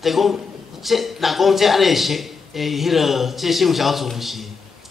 但讲这若讲这安尼是诶，迄个这新闻小组是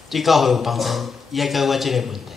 对教会有帮助，伊爱解决即个问题。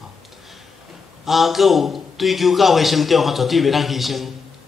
吼，啊，佮有。追求教会成长，吼，绝对袂当牺牲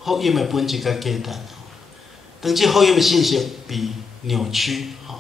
福音的本质甲价值，当即福音的信息被扭曲，吼，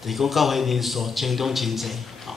就是讲教会人数增长真济，吼，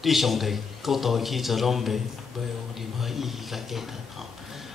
对上帝角度的去做拢袂袂有任何意义甲价值，吼。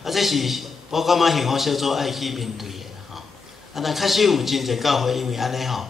啊，这是我感觉幸福小组爱去面对的，吼。啊，但确实有真济教会因为安尼，吼，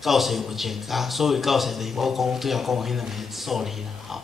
教势有增加，所以教势的我讲对要讲迄两个数字啦，吼。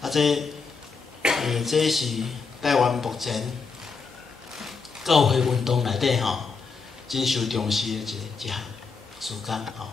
啊，这。诶，这是台湾目前教会运动内底吼，真受重视的一一项事件吼。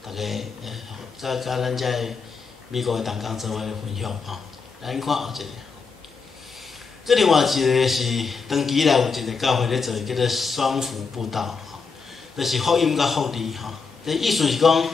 大家诶，再甲咱遮美国的同工做伙分享吼。咱看后一个，这另外一个是长期来有一个教会咧做叫做双福布道吼，就是福音甲福利吼。这意思是讲，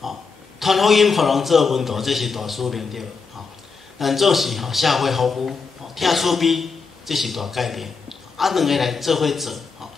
吼，传福音互人做温度，这是大使命着。但做是吼社会服务，吼听厝边，这是大改变。啊，两个来做伙做，吼，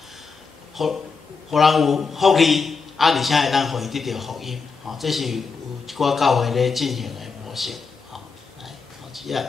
互互人有福利，啊，而且会当互伊得到福音，吼，这是有一寡教会咧进行的模式，吼，来，好几啊。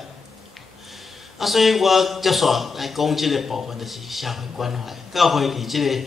啊，所以我接续来讲即个部分，就是社会关怀。教会伫即个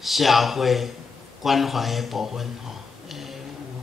社会关怀的部分，吼，诶，有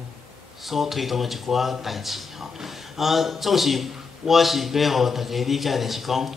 所推动的一寡代志，啊，总是我是要互大家理解，就是讲，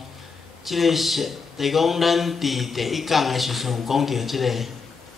即个是，是讲咱伫第一讲的时阵有讲到即个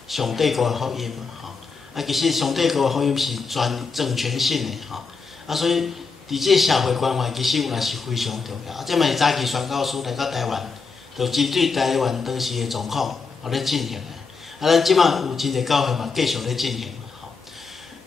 上帝国的福音嘛，吼。啊，其实上帝国的福音是全全全性的，吼。啊，所以伫即个社会关怀，其实有也是非常重要。啊，即卖早期宣教师来到台湾，就针对台湾当时的状况，互咧进行的。啊，咱即马有真侪教会嘛，继续咧进行吼。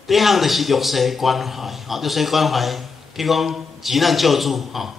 第一项就是绿色关怀，吼，绿色关怀，譬如讲急难救助，吼，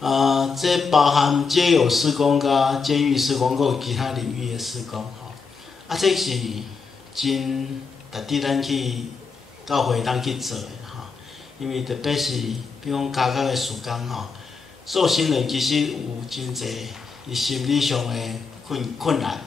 啊，这包含街友施工、甲监狱施工，有其他领域的施工，吼。啊，这是真值得咱去教会当去做的，吼。因为特别是，比如讲家家的事工，吼，受刑人其实有真侪伊心理上的困困难。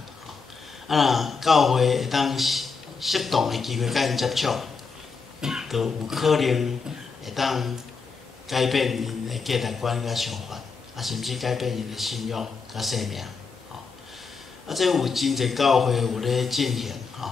啊，教会会当适适当的机会甲因接触，就有可能会当改变因的价值观甲想法，啊，甚至改变因的信仰甲生命，吼。啊，这有真侪教会有咧进行，吼。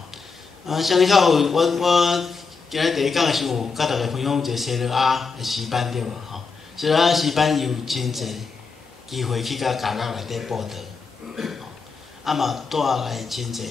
啊，像你教会，我我今日第一讲的时候，甲大家分享一个西罗亚的诗班对无吼？西罗亚诗班有真侪机会去甲家教内底报道。啊嘛带来真侪，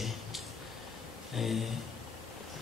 诶，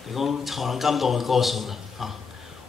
比如讲互人感动的故事啦，吼。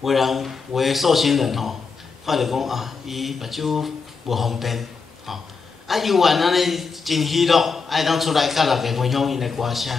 有人有诶受刑人吼，看着讲啊，伊目睭无方便，吼。啊，伊有安尼真喜乐，爱当出来甲大家分享因诶歌声。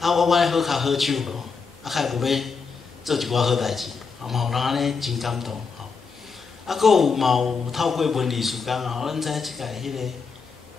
啊，我我好脚好手吼，啊，较有要做一寡好代志，啊嘛有人安尼真感动，吼。啊，佫有嘛有透过文理事工啊，咱知即个迄个。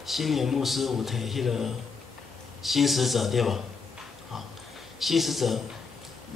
新年牧师有摕迄个新使者对无？吼，新使者，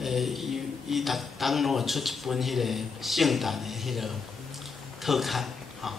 诶，伊伊逐当拢会出一本迄个圣诞的迄个特刊，吼，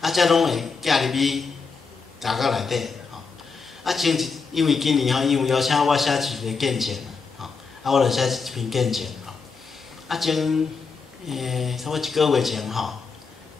啊，遮拢会寄入去家教内底，吼，啊，前因为今年吼，因为邀请我写一个见证，吼，啊，我著写一篇见证，吼，啊，前诶，差不多一个月前，吼，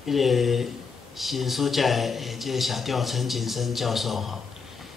迄个。新书界诶，即个社长陈景生教授吼，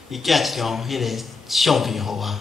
伊寄一张迄个相片互我，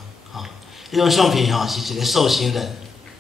迄张相片吼是一个受刑人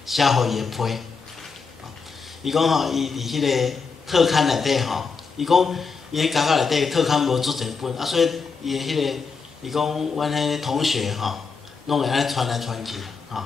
写互伊诶批，伊讲吼，伊伫迄个特刊内底吼，伊讲伊迄夹角内底特刊无做一本，啊，所以伊诶迄个，伊讲阮迄同学吼，拢会安尼传来传去，吼，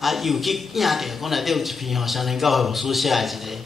啊，伊有去影着，讲内底有一篇吼，少年教会牧师写诶一个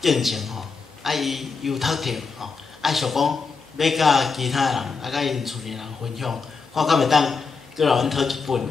见证吼。啊，伊有特点吼，啊，想讲要甲其他人，啊，甲因厝里人分享，看敢会当叫老阮讨一本，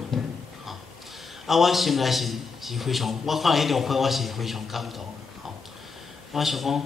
啊，我心内是是非常，我看迄张片，我是非常感动，吼。我想讲，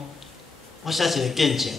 我写一个见证，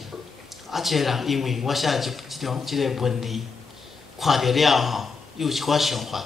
啊，一个人因为我写即即种即个文字，看着了吼，有一寡想法，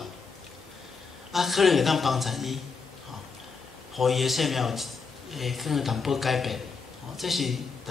啊，可能会当帮助伊，吼，互伊诶生命有会可能淡薄改变。吼这是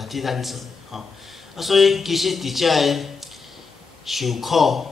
值得咱做，吼啊！所以其实伫遮个受苦，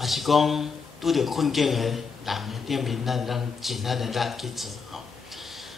也是讲拄着困境的人诶顶面，咱咱尽咱的力去做，吼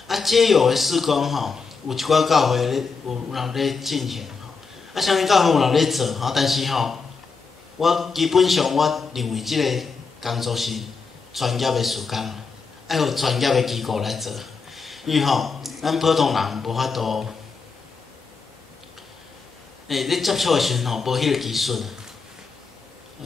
啊！皆有诶施工，吼有一寡教会咧有有人咧进行，吼啊！相信教会有人咧做，吼，但是吼，我基本上我认为即个工作是专业的施工，爱有专业诶机构来做，因为吼，咱普通人无法度。诶，你接触诶时阵吼，无迄个技术，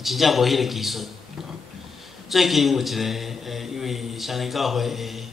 真正无迄个技术。最近有一个诶，因为相连教会诶，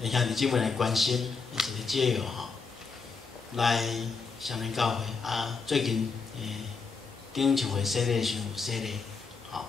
诶兄弟姊妹来关心，一个借友吼，来相连教会啊。最近诶，顶一回洗礼时有洗礼，吼。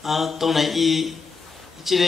啊，当然伊，即个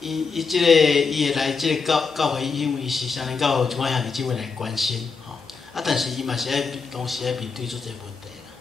伊伊即个伊会来即个教教会，因为是相连教会，一寡兄弟姊妹来关心吼。啊，但是伊嘛是爱当时爱面对出这问题啦，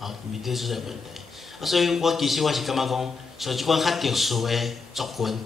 吼，面对出这问题。啊，所以我其实我是感觉讲，像即款较特殊的族群，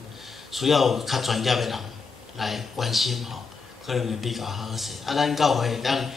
需要较专业的人来关心吼，可能会比较好势。啊，咱教会咱，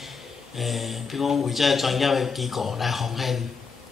诶，比如讲为这专业的机构来奉献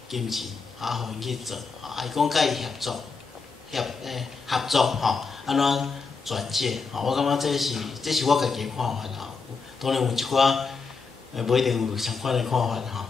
金钱，啊，互因去做，啊，伊讲甲伊合作，协诶合作吼，安怎转介，吼，我感觉这是这是我家己看法吼。当然有一寡。诶，无一定有相款的看法吼。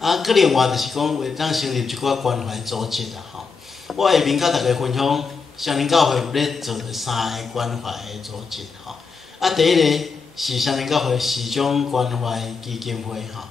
啊，佮另外就是讲，会当成立一寡关怀组织啦吼。我下面甲大家分享，相邻教会有咧做三个关怀的组织吼。啊，第一个是相邻教会市长关怀基金会吼。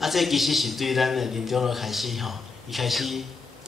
啊，这其实是对咱的林长老开始吼，伊开始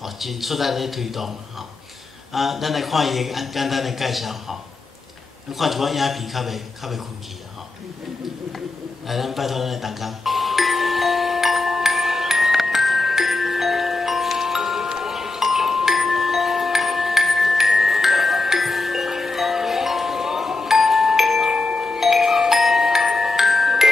吼真出力咧推动吼。啊，咱来看伊个简单的介绍吼。咱看一寡影片，较袂较袂困去啦吼。来，咱拜托咱的同工。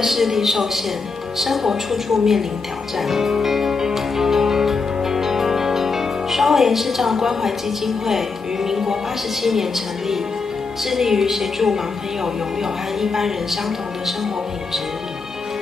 为视力受限，生活处处面临挑战。双联视障关怀基金会于民国八十七年成立，致力于协助盲朋友拥有和一般人相同的生活品质，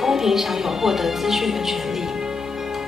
公平享有获得资讯的权利，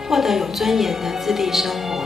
获得有尊严的自立生活。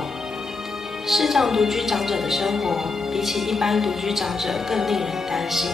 视障独居长者的生活，比起一般独居长者更令人担心。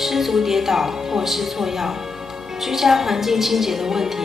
失足跌倒或失错药，居家环境清洁的问题，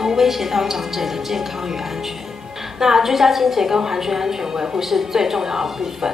都威胁到长者的健康与安全。那居家清洁跟环境安全维护是最重要的部分，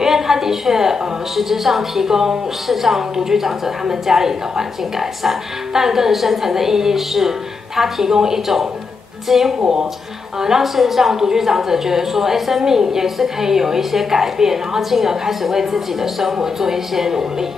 因为它的确，呃，实质上提供视障独居长者他们家里的环境改善，但更深层的意义是，它提供一种激活，呃，让视障独居长者觉得说，哎，生命也是可以有一些改变，然后进而开始为自己的生活做一些努力。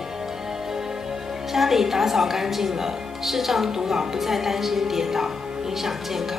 家里打扫干净了，视障独老不再担心跌倒影响健康。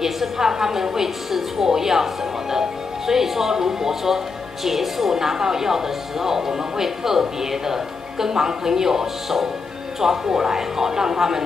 也是怕他们会吃错药什么的，所以说如果说结束拿到药的时候，我们会特别的跟盲朋友手抓过来哈，让他们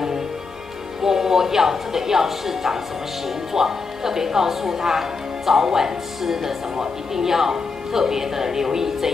摸摸药，这个药是长什么形状，特别告诉他早晚吃的什么，一定要特别的留意这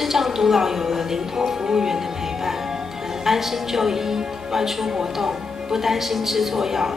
视障独老有了灵托服务员的陪伴，能安心就医、外出活动。不担心吃错药了。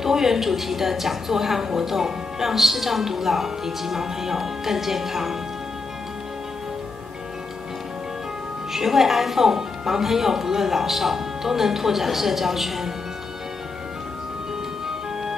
多元主题的讲座和活动，让视障独老以及盲朋友更健康。学会 iPhone，盲朋友不论老少都能拓展社交圈。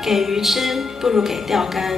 给鱼吃不如给钓竿，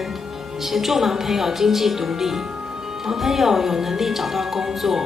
协助盲朋友经济独立。盲朋友有能力找到工作，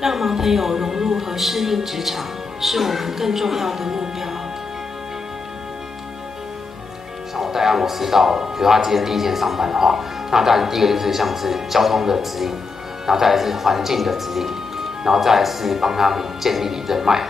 让盲朋友融入和适应职场，是我们更重要的目标。带按摩师到，比如他今天第一天上班的话，那当然第一个就是像是交通的指引，然后再来是环境的指引，然后再来是帮他们建立人脉。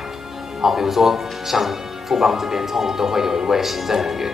好，比如说像富邦这边通常都会有一位行政人员，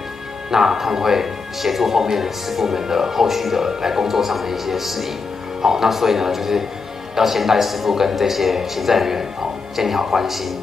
那他们会协助后面的师傅们的后续的来工作上的一些事宜。好，那所以呢，就是要先带师傅跟这些行政人员哦建立好关系。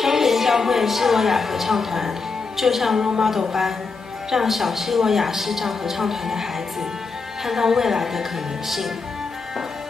双联教会希罗亚合唱团就像 role model 般，让小希罗亚视障合唱团的孩子看到未来的可能性。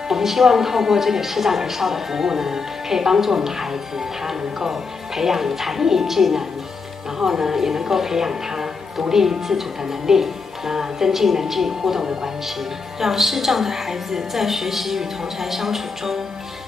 我们希望透过这个视障儿少的服务呢，可以帮助我们的孩子，够培养才艺技能，然后呢，也能够培养他独立自主的能力，那增进人际互动的关系，让视障的孩子在学习与同才相处中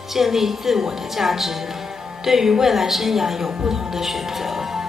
建立自我的价值。对于未来生涯有不同的选择。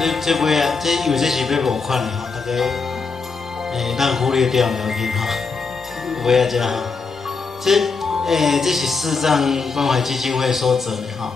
这这杯啊，这因为这是要募款的吼，大家诶，咱忽略掉了紧哈，杯啊这哈，这。诶，这是视障关怀基金会所做的吼。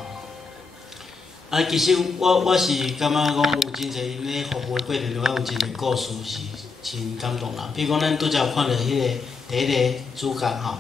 啊，其实我我是感觉讲有真侪因咧服务过程中有真侪故事是真感动啦。比如讲，咱拄则有看到迄个第一个主角吼，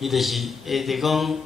伊就是诶，就讲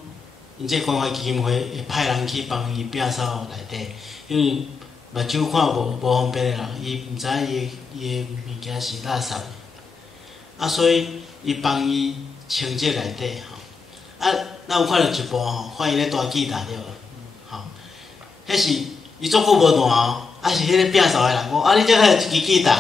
因这关怀基金会会派人去帮伊摒扫内底，因为目睭看无无方便的人，伊毋知伊伊的物件是垃圾，啊，所以伊帮伊清洁内底吼。啊，咱有看到一部吼，看伊咧弹吉他对无？吼，迄是伊足久无弹哦，啊是迄个摒扫的人讲，啊你遮还有一支吉他，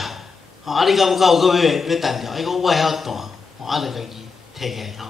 吼，啊你敢有够要要弹调？伊讲我会晓弹，吼，啊就家己摕起来吼，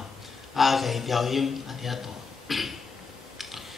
啊家己调音啊遐弹，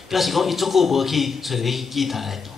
表示讲伊足久无去找迄吉他来弹，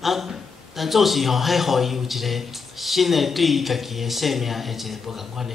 啊，但做事吼，迄互伊有一个新的对于家己的生命的一个无共款的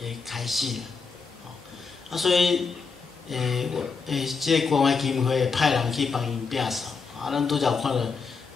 诶开始啦。啊，所以，诶，诶，即个关怀基金会派人去帮因摒扫，啊，咱拄则有看到，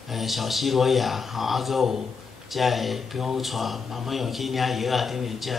诶，小西罗亚，吼，啊，搁有即个，比如讲，带男朋友去领药啊，等于即个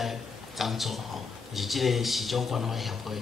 工作，吼，就是即个市种关怀协会，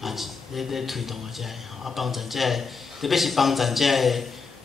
啊，咧咧推动啊，即个，吼，啊，帮助即个，特别是帮助即个，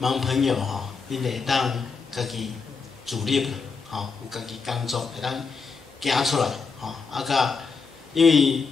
盲朋友吼，因会当家己自立，吼，有家己工作，会当行出来，吼，啊，甲因为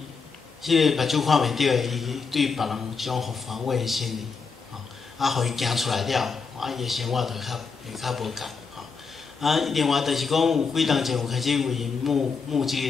迄个目睭看袂着的，伊对别人有种互防卫的心理，吼，啊，互伊行出来了，啊，伊的生活就较会较无共，吼，啊，另外就是讲有几当前有开始为伊募募即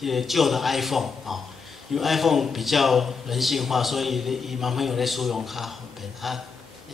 个迄个旧的 iPhone，吼。因为 iPhone 比较人性化，所以伊男朋友咧使用较方便，啊，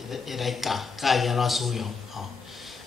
会来教教伊安怎使用，吼，啊，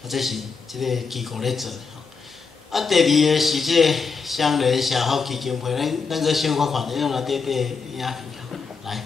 这是即个机构咧做，吼。啊，第二个是即个双联社福基金会，咱咱个先看看，用来短短影片，来。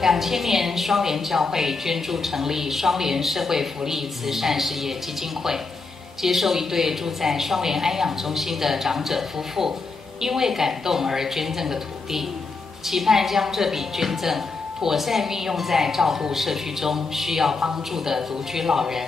两千年，双联教会捐助成立双联社会福利慈善事业基金会。接受一对住在双联安养中心的长者夫妇，因为感动而捐赠的土地，期盼将这笔捐赠妥善运用在照顾社区中需要帮助的独居老人、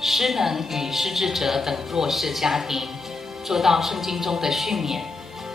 失能与失智者等弱势家庭，做到圣经中的训勉：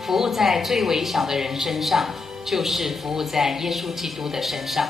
服务在最微小的人身上，就是服务在耶稣基督的身上。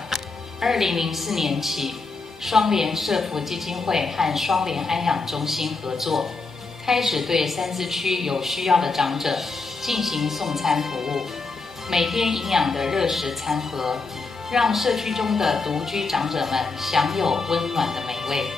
二零零四年起。双联社福基金会和双联安养中心合作，开始对三资区有需要的长者进行送餐服务，每天营养的热食餐盒，让社区中的独居长者们享有温暖的美味。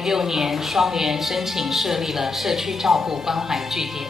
零六年，双联申请设立了社区照顾关怀据点，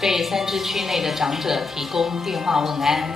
对三支区内的长者提供电话问安、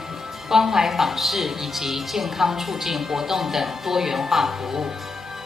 关怀访视以及健康促进活动等多元化服务。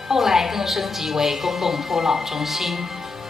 后来更升级为公共托老中心，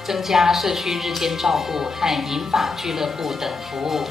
增加社区日间照顾和银发俱乐部等服务，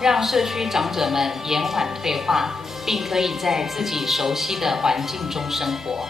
让社区长者们延缓退化，并可以在自己熟悉的环境中生活。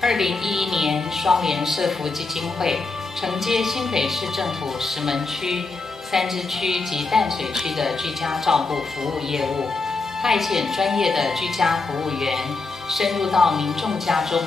二零一一年，双联社福基金会承接新北市政府石门区、三支区及淡水区的居家照顾服务业务，派遣专业的居家服务员深入到民众家中，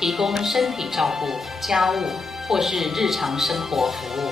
提供身体照顾、家务或是日常生活服务。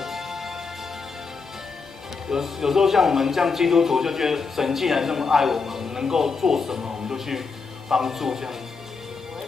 有有时候像我们这样基督徒就觉得神既然这么爱我们，我们能够做什么，我们就去帮助这样。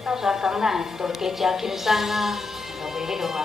到时候讲咱都加食轻松啊，就袂迄落啊，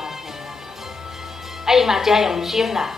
啊伊嘛真用心啦，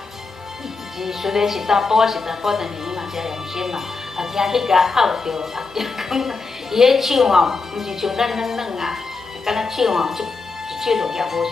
是虽然是查甫是查甫，但是伊嘛真用心啦。啊，惊迄个拗着，啊，惊讲伊迄手吼，毋是像咱软软啊，敢若手吼，一一手就夹无啥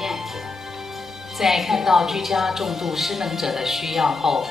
在看到居家重度失能者的需要后，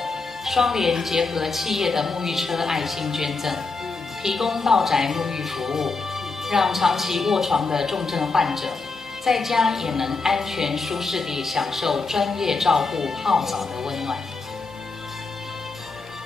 双联结合企业的沐浴车爱心捐赠，提供到宅沐浴服务。让长期卧床的重症患者在家也能安全舒适地享受专业照顾泡澡的温暖。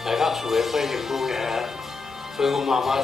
来到厝的岁幸福呢，所以我妈妈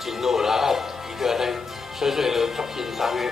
真落啦，啊，伊个咧岁岁都足轻松的，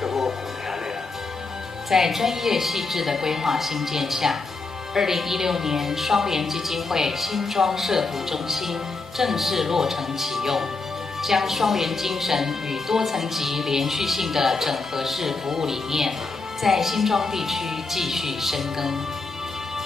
就我讲安尼啦。在专业细致的规划新建下，二零一六年双联基金会新庄社福中心正式落成启用。将双联精神与多层级连续性的整合式服务理念，在新庄地区继续深耕。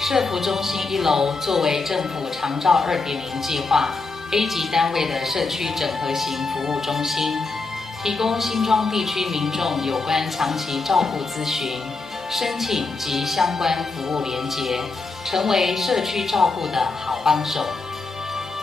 社福中心一楼作为政府长照二点零计划 A 级单位的社区整合型服务中心，提供新庄地区民众有关长期照顾咨询、申请及相关服务连结，成为社区照顾的好帮手。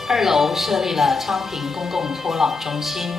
二楼设立了昌平公共托老中心，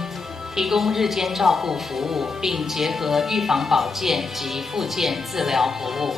提供日间照顾服务，并结合预防保健及复健治疗服务，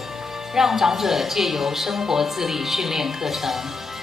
让长者借由生活自立训练课程，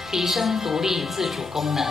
提升独立自主功能。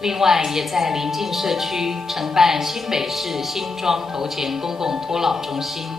另外，也在邻近社区承办新北市新庄头前公共托老中心，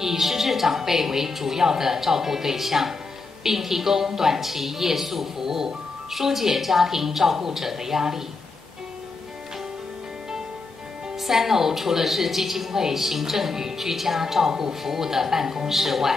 以失智长辈为主要的照顾对象，并提供短期夜宿服务。疏解家庭照顾者的压力。三楼除了是基金会行政与居家照顾服务的办公室外，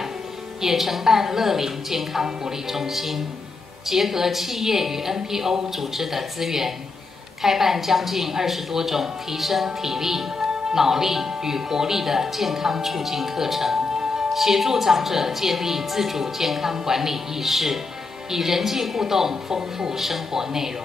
也承办乐龄健康活力中心，结合企业与 NPO 组织的资源，开办将近二十多种提升体力、脑力与活力的健康促进课程，协助长者建立自主健康管理意识，以人际互动丰富生活内容。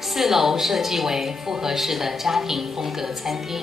四楼设计为复合式的家庭风格餐厅，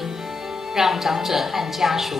让长者和家属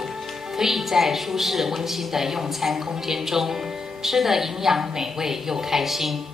可以在舒适温馨的用餐空间中吃得营养美味又开心。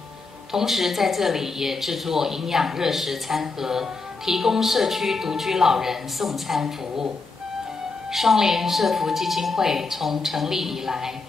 同时，在这里也制作营养热食餐盒，提供社区独居老人送餐服务。双联社福基金会从成立以来，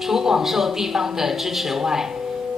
除广受地方的支持外，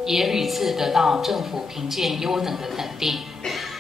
也屡次得到政府评鉴优等的肯定。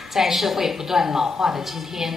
在社会不断老化的今天，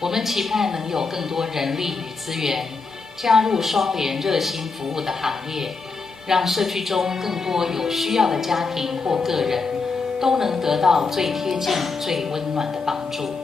我们期盼能有更多人力与资源加入双联热心服务的行列，让社区中更多有需要的家庭或个人都能得到最贴近、最温暖的帮助。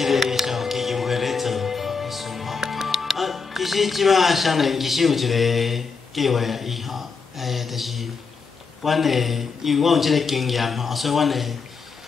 就是这个社福基金会咧做的事吼。啊，其实即摆双联其实有一个计划啊，伊吼，诶，就是阮的，因为我有即个经验吼，所以阮的，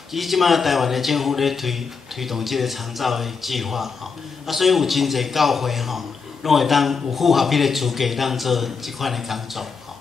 其实即摆台湾的政府咧推推动即个长照的计划吼，啊，所以有真侪教会吼，拢会当有符合迄个资格当做即款的工作吼。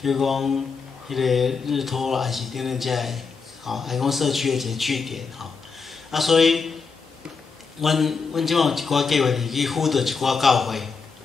比如讲，迄个日托啦，还是顶顶遮个吼，还讲社区的一个据点吼。啊，所以，阮阮即摆有一寡计划是去辅导一寡教会，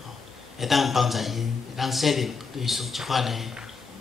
吼，会当帮助因，会当设立类似即款的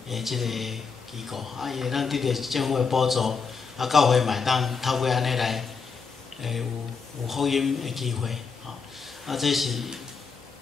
诶，即个机构，啊，伊会当得到政府的补助，啊，教会嘛会当透过安尼来，诶，有有福音的机会，吼，啊，这是，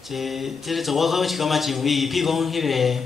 这这个做我感觉是感觉真有意义。比如讲，迄个，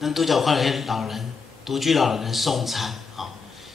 咱拄则有看到迄老人独居老人送餐，吼。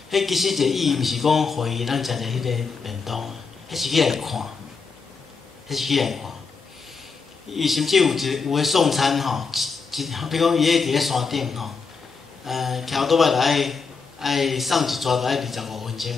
迄其实一个意义，毋是讲互伊咱食着迄个便当，迄是起来看，迄是起来看。伊甚至有一有诶送餐吼，一比如讲伊迄伫咧山顶吼，呃，徛倒摆来爱送一抓，来二十五分钟，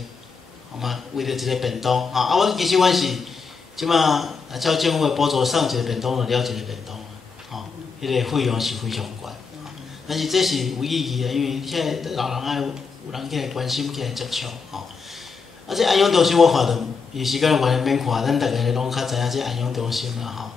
好吗？为着一个便当，吼啊，阮其实阮是即摆啊，照政府诶补助送一个便当就了一个便当啊，吼，迄个费用是非常悬，但是这是有意义的，因为现在老人爱。有人起来关心，起来接触，吼。啊，这安养中心我看着，伊时间完免看，咱逐个拢较知影这安养中心啦，吼。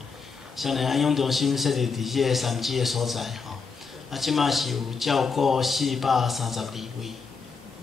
像咧安养中心设立伫即个三级的所在，吼。啊，即马是有照顾四百三十二位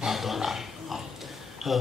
老大人，吼。好，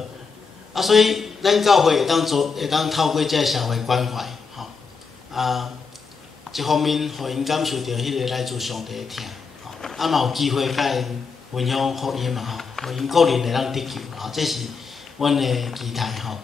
啊，所以咱教会会当做，会当透过即个社会关怀，吼。啊，一方面互因感受到迄个来自上帝的疼，吼。啊，嘛有机会甲因。分享福音嘛吼，互因个人会当得救吼，这是阮的期待吼。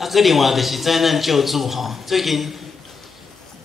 啊，佮另外就是灾难救助吼，最近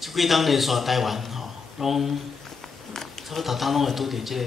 即几当连续台湾吼，拢差不多当拢会拄着即个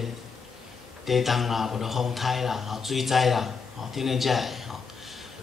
地震啦，或者风台啦，吼水灾啦，吼等等遮个吼。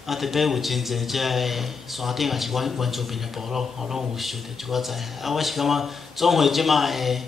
啊，特别有真侪遮个山顶也是阮原住民的部落吼，拢有受着即个灾害。啊，我是感觉总会即摆的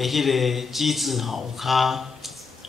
的迄个机制吼，有较。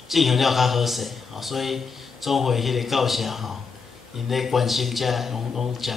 进行了较好势，吼，所以总会迄个教社吼，因咧关心遮拢拢诚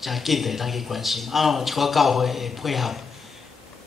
诚紧地当去关心，啊，一寡教会会配合，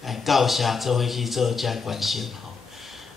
诶，教社做伙去做遮关心，吼。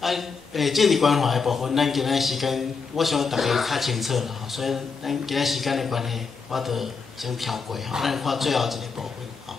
啊，诶，政治关怀的部分，咱今仔时间，我想大家较清楚啦，吼，所以咱今仔时间的关系，我着先飘过，吼，咱看最后一个部分，吼，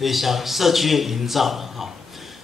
就是社社区的营造啦，吼。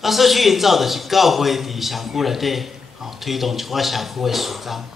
啊，社区营造就是教会伫社区内底。吼，推动一寡社区的事工，吼，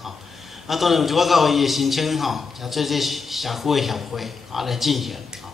啊，当然有一寡教会伊的申请，吼，像做这社区的协会，啊来进行，吼，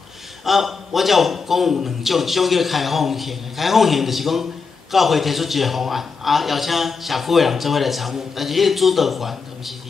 啊，我才有讲有两种，一种叫开放型的，开放型就是讲教会提出一个方案，啊，邀请社区的人做伙来参与，但是迄个主导权都毋是伫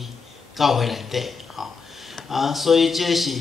教会内底，吼，啊，所以这是，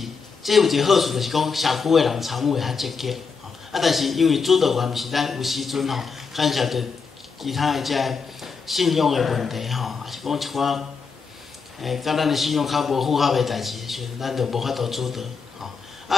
这有一个好处就是讲社区的人参与会较积极，吼，啊，但是因为主导权毋是咱有时阵吼，牵涉着其他的遮。信用的问题吼，也是讲一寡，诶，甲咱的信用卡无符合的代志时阵，咱就无法度主导吼。啊，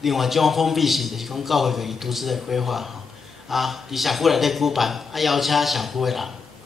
另外一种封闭性，就是讲教会家己独自来规划吼，啊，伫社区内底举办，啊邀请社区的人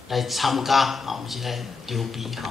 来参加，吼，毋是来筹备吼。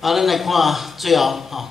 啊，咱来看最后吼，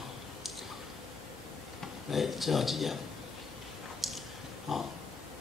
来最后一页，吼，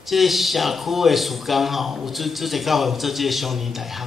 即个社区的时间吼，有做做者教会做即个双年大学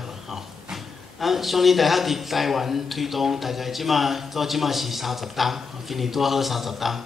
啊，双年大学伫台湾推动，大概即马到即马是三十档，今年拄好三十档。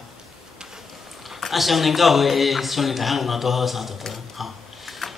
啊，双年教会的双年大学嘛拄好三十档，吼。啊，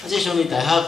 即双年大学，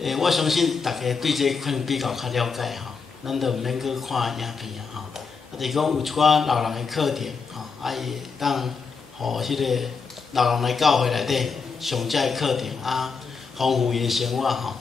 诶，我相信大家对这可能比较较了解吼，咱都毋免去看影片啊，吼。啊，就是讲有一寡老人的课程，吼，啊，伊会当互迄个老人来教会内底上遮的课程，啊，丰富伊的生活，吼。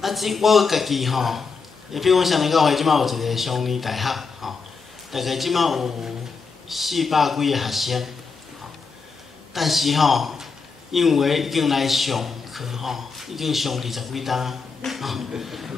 啊，即我家己吼，比如讲双年教会即摆有一个双年大学，吼，大概即摆有四百几个学生，吼。但是吼，因为已经来上课吼，已经上二十几档，吼。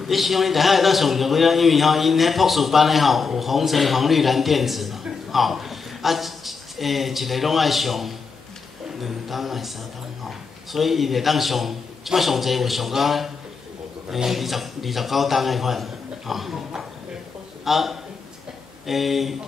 你双年大学会当上二十几档，因为吼，因迄博士班的吼，有红橙黄绿蓝靛紫嘛，吼。啊，诶，一个拢爱上两档还是三档吼，所以伊会当上，即摆上济有上到。诶，二十二十九档诶款，吼，啊，诶，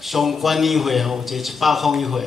上管理费吼，有一一百块一会，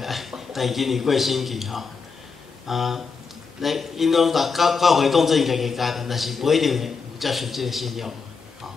但今年过新去吼，啊，来，因拢逐教教会当做因家己家庭，但是不一定会接受即个信用，吼，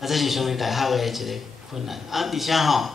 啊，这是上于大学诶一个困难，啊，而且吼，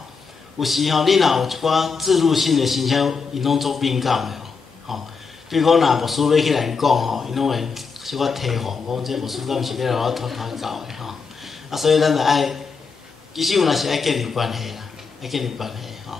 有时吼，你若有一寡自入性诶声销，因拢做敏感诶吼，吼，比如讲若无师要去来讲吼，因拢会。是我提防，讲这无事，敢毋是要来我偷偷教的吼。啊，所以咱着爱，其实有若是爱建立关系啦，爱建立关系吼。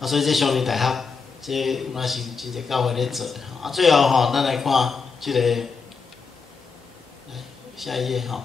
啊，所以这双年大学，这有若是真侪教会咧做的吼。啊，最后吼，咱来看即个，来下一页吼。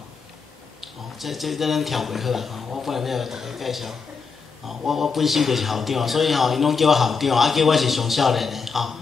哦，这这这咱跳袂好啊吼。我本来要甲大家介绍，哦，我我本身就是校长，所以吼，因拢叫我校长，啊叫我是上少年的吼。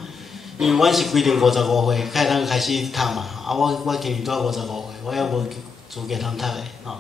因为阮是规定五十五岁才会当开始读嘛，啊，我我今年拄五十五岁，我也无资格通读的，吼，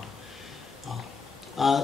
吼，啊，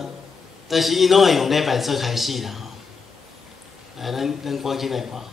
但是伊拢会用礼拜做开始啦，吼，来，咱咱赶紧来看，吼，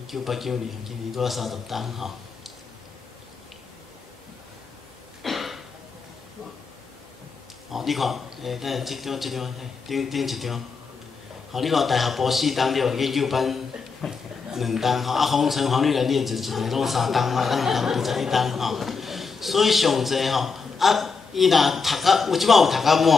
一九八九年，今年拄啊三十档，吼，哦，你看，诶，等下即张即张，嘿，顶顶一张。吼，你看大学部四档了，研究班两档吼，啊，红橙黄绿蓝靛紫一个拢三档嘛，咱有二十一档吼。所以上济吼，啊，伊若读到有即摆有读到满，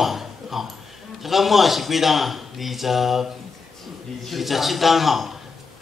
吼，读到满是几档啊？二十二十七档吼，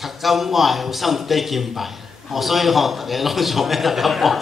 读到满有送块金牌，吼，所以吼，逐个拢想要读到满，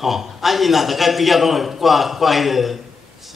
吼，啊，伊若逐个毕业拢会挂挂迄个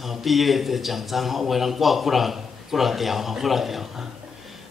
吼毕业的奖章吼，有个人挂几落。几落条吼，几落条哈，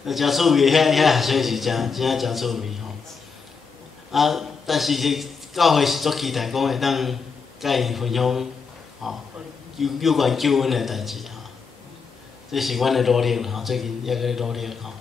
那真趣味，遐遐学生是真真真趣味吼。啊，但是这教会是足期待讲会当甲伊分享吼，有有关救恩的代志吼。这是阮的努力啦吼，最近也在努力吼。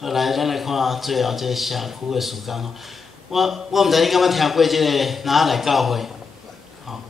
好来，咱来看最后这社区的时间吼。我我毋知你敢捌听过即个哪来教会？吼，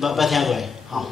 捌捌听过吼。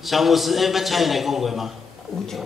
小牧师，哎，捌请伊来讲过吗？有讲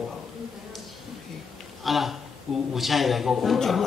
啊啦，有有请伊来讲过。有讲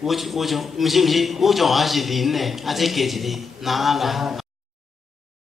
有讲，毋是毋是，有讲还是恁嘞？啊，这加一个哪来？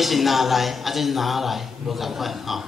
是哪来？啊，这哪来？无共款吼。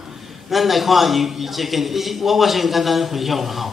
咱来看伊伊这个，伊我我先简单分享啦吼。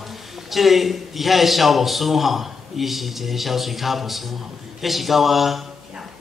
即个伫遐个肖牧师吼，伊是一个肖水卡牧师吼，迄是甲我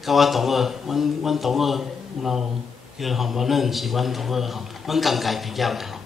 甲我同学，阮阮同学有。迄个黄毛嫩是阮同学吼，阮同届毕业的吼。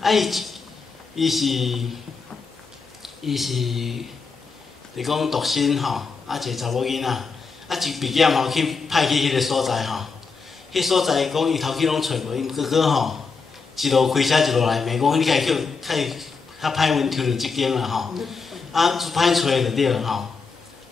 啊，伊伊是伊是，是讲独身吼，啊一个查某囡仔，啊一毕业吼去派去迄个所在吼，迄所在讲伊头去拢找无，因哥哥吼一路开车一路来骂讲，你家去太较歹运抽着即间啦吼，啊就歹找着对了吼，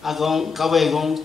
啊讲到尾讲，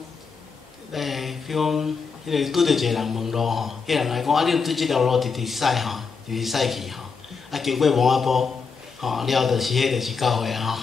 诶，比如讲。迄个拄着一个人问路吼，迄人来讲啊，你对即条路直直驶吼，直直驶去吼，啊经过王阿埔吼，了着是迄个是教会吼，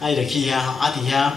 啊伊就去遐吼，啊伫遐，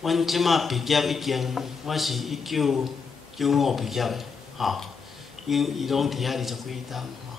阮即马毕业已经，我是一九九五毕业的吼，因伊拢伫遐二十几档吼，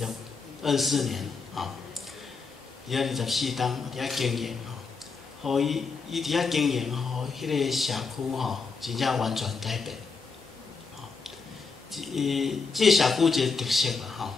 二二四年吼，伫遐二十四档伫遐经营吼，互伊伊伫遐经营吼，迄个社区吼，真正完全改变。吼，即即社区一个特色啦吼，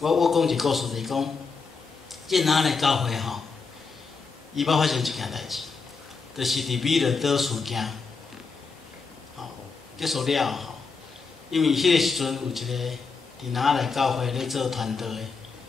我我讲一个故事就是讲，即哪来教会吼，伊捌发生一件代志，就是伫美乐岛事件，吼结束了吼，因为迄个时阵有一个伫哪来教会咧做团队的。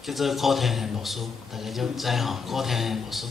叫做古天的牧师，大家拢知吼，古天的牧师。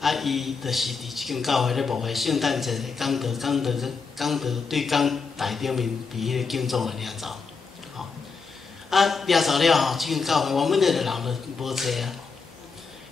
啊，伊就是伫即间教会咧牧会，圣诞节讲道讲道讲道对讲台顶面比迄个敬重的领走，吼。啊，领走了吼，即间教会我们的人就无济啊。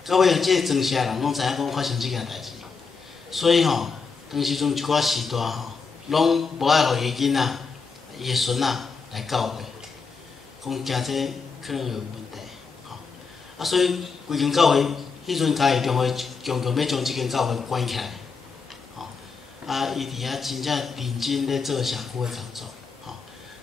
到尾即个庄社人拢知影讲发生即件代志，所以吼，当时阵一寡时代吼，拢无爱互伊囡仔、伊的孙仔来教会，讲惊这可能会有问题。吼啊，所以规间教会，迄阵家己中会强强要将即间教会关起来，啊，伊伫遐真正认真咧做社区的工作，吼。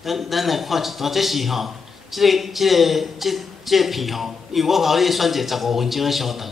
咱咱来看一段，这是吼，即个即个即即个片吼，因为我互你选一个十五分钟的相长，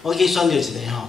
我去选择一个吼，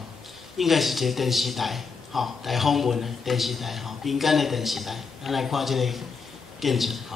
应该是一个电视台，吼，台访问的电视台，吼，民间的电视台，咱来看即个见证，吼。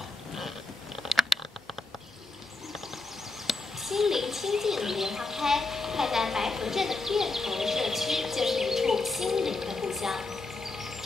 心灵清净莲花开，泰南白河镇的片头社区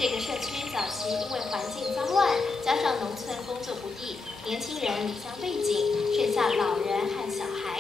这个社区早期因为环境脏乱，加上农村工作不易，年轻人离乡背井，剩下老人和小孩。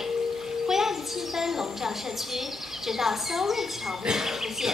灰暗的气氛笼罩社区，直到肖瑞桥木出现，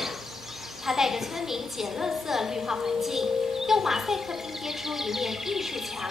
他带着村民捡垃圾、绿化环境，用马赛克拼贴出一面艺术墙，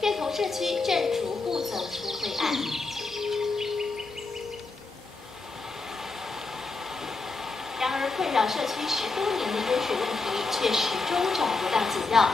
片头社区正逐步走出灰暗。然而，困扰社区十多年的淹水问题却始终找不到解药。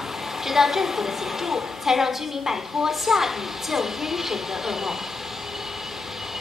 直到政府的协助，才让居民摆脱下雨就淹水的噩梦。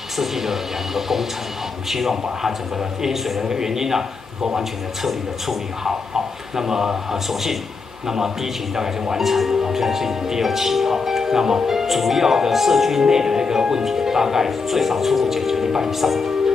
设计了两个工程啊，我们希望把它整个的淹水的那个原因啊，能够完全的彻底的处理好。好，那么呃，所幸，那么第一期大概就完成了，我们现在进行第二期哈。那么主要的社区内的那个问题，大概最少初步解决一半以上。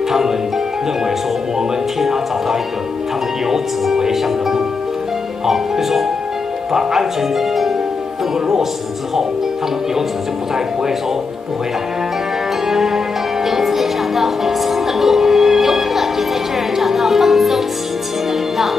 他们认为说，我们替他找到一个他们游子回乡的路，好，就说把安全那么落实之后，他们游子就不再不会说不回来。游子找到回乡的路，游客也在这儿找到放松心情的流浪。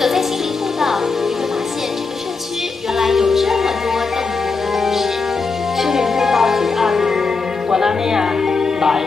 走在心灵步道，你会发现这个社区原来有这么多动人的故事。心灵步道是按我那里啊来。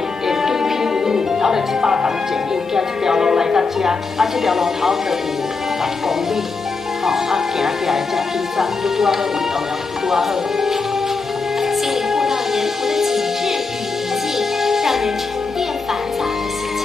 头着一百公前因行这条路来到遮，啊，这条路头就有六公里，吼，啊，行起来真轻松，拄啊好运动了，拄啊好。心灵步道沿途的景致与宁静，让人沉淀繁杂的心情。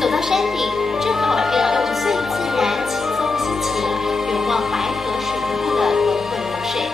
走到山顶，正好可以用最自然、轻松的心情，远望白河水库的滚滚流水。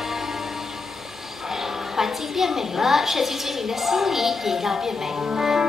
环境变美了，社区居民的心里也要变美。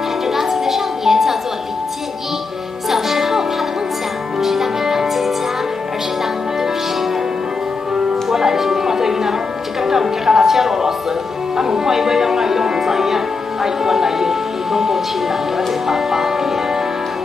弹着钢琴的少年叫做李建一，时候他的梦想不是当个钢琴家，而是当都市人。我来时看这囡仔，一感觉有骑脚踏车落落水，啊问看伊要怎啊，伊拢唔知影。啊原来伊伊拢无亲人，就一个爸爸伫个。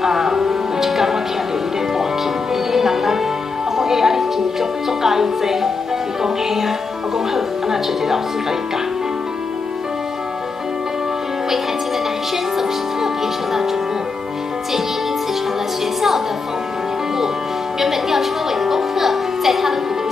啊有一天我听到伊咧弹琴，伊咧人咱，我讲哎啊你真足足介意这？伊讲嘿啊，我讲好，啊那找一个老师甲伊教。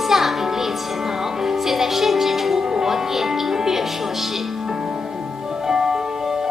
下名列前茅，现在甚至出国念音乐硕士。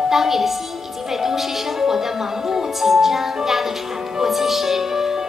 当你的心已经被都市生活的忙碌紧张压得喘不过气时，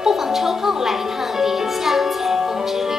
不妨抽空来一趟莲香采风之旅，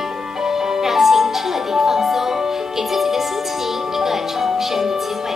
让心彻底放松，给自己的心情一个重生的机会。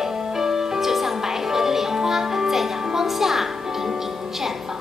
就像白河的莲花在阳光下盈盈绽放。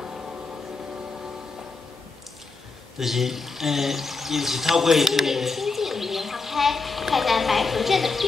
就是诶，伊是透过这个。清净莲花开，泰南白河镇的社区。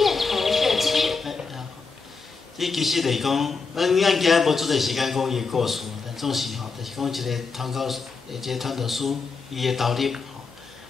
这其实就是讲，咱咱今日无足侪时间讲伊个故事，但总是吼，就是讲一个传教，一个传道书，伊个投入吼，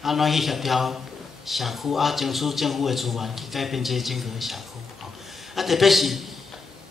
安怎去协调社区啊，争取政府的资源去改变这个整个的社区吼。啊，特别是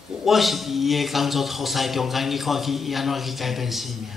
我是伫伊的工作服侍中间去看去伊安怎去改变生命。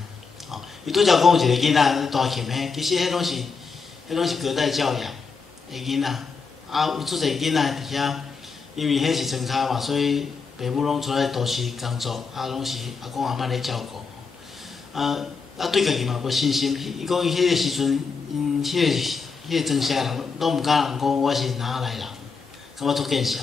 吼，伊拄则讲有一个囡仔大琴嘿，其实迄拢是，迄拢是隔代教养的囡仔。啊，有做侪囡仔伫遐，因为迄是庄脚嘛，所以爸母拢出来都是工作，啊，拢是阿公阿嬷咧照顾。啊，啊，对家己嘛无信心。伊讲伊迄个时阵，因迄个迄个庄社人拢毋敢人讲我是哪来人，感觉足见笑。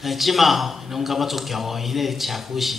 但即马吼，拢感觉足骄傲，伊迄个社区是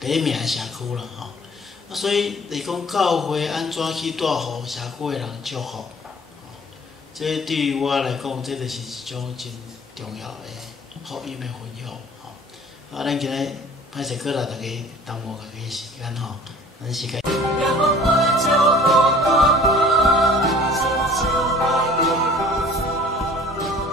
第一名的社区啦吼。啊，所以你讲教会安怎去带互社区的人祝福？这对于我来讲，这就是一种真重要的福音的分享吼。啊，咱今日拍摄过来，大家耽误家的时间吼，咱时间。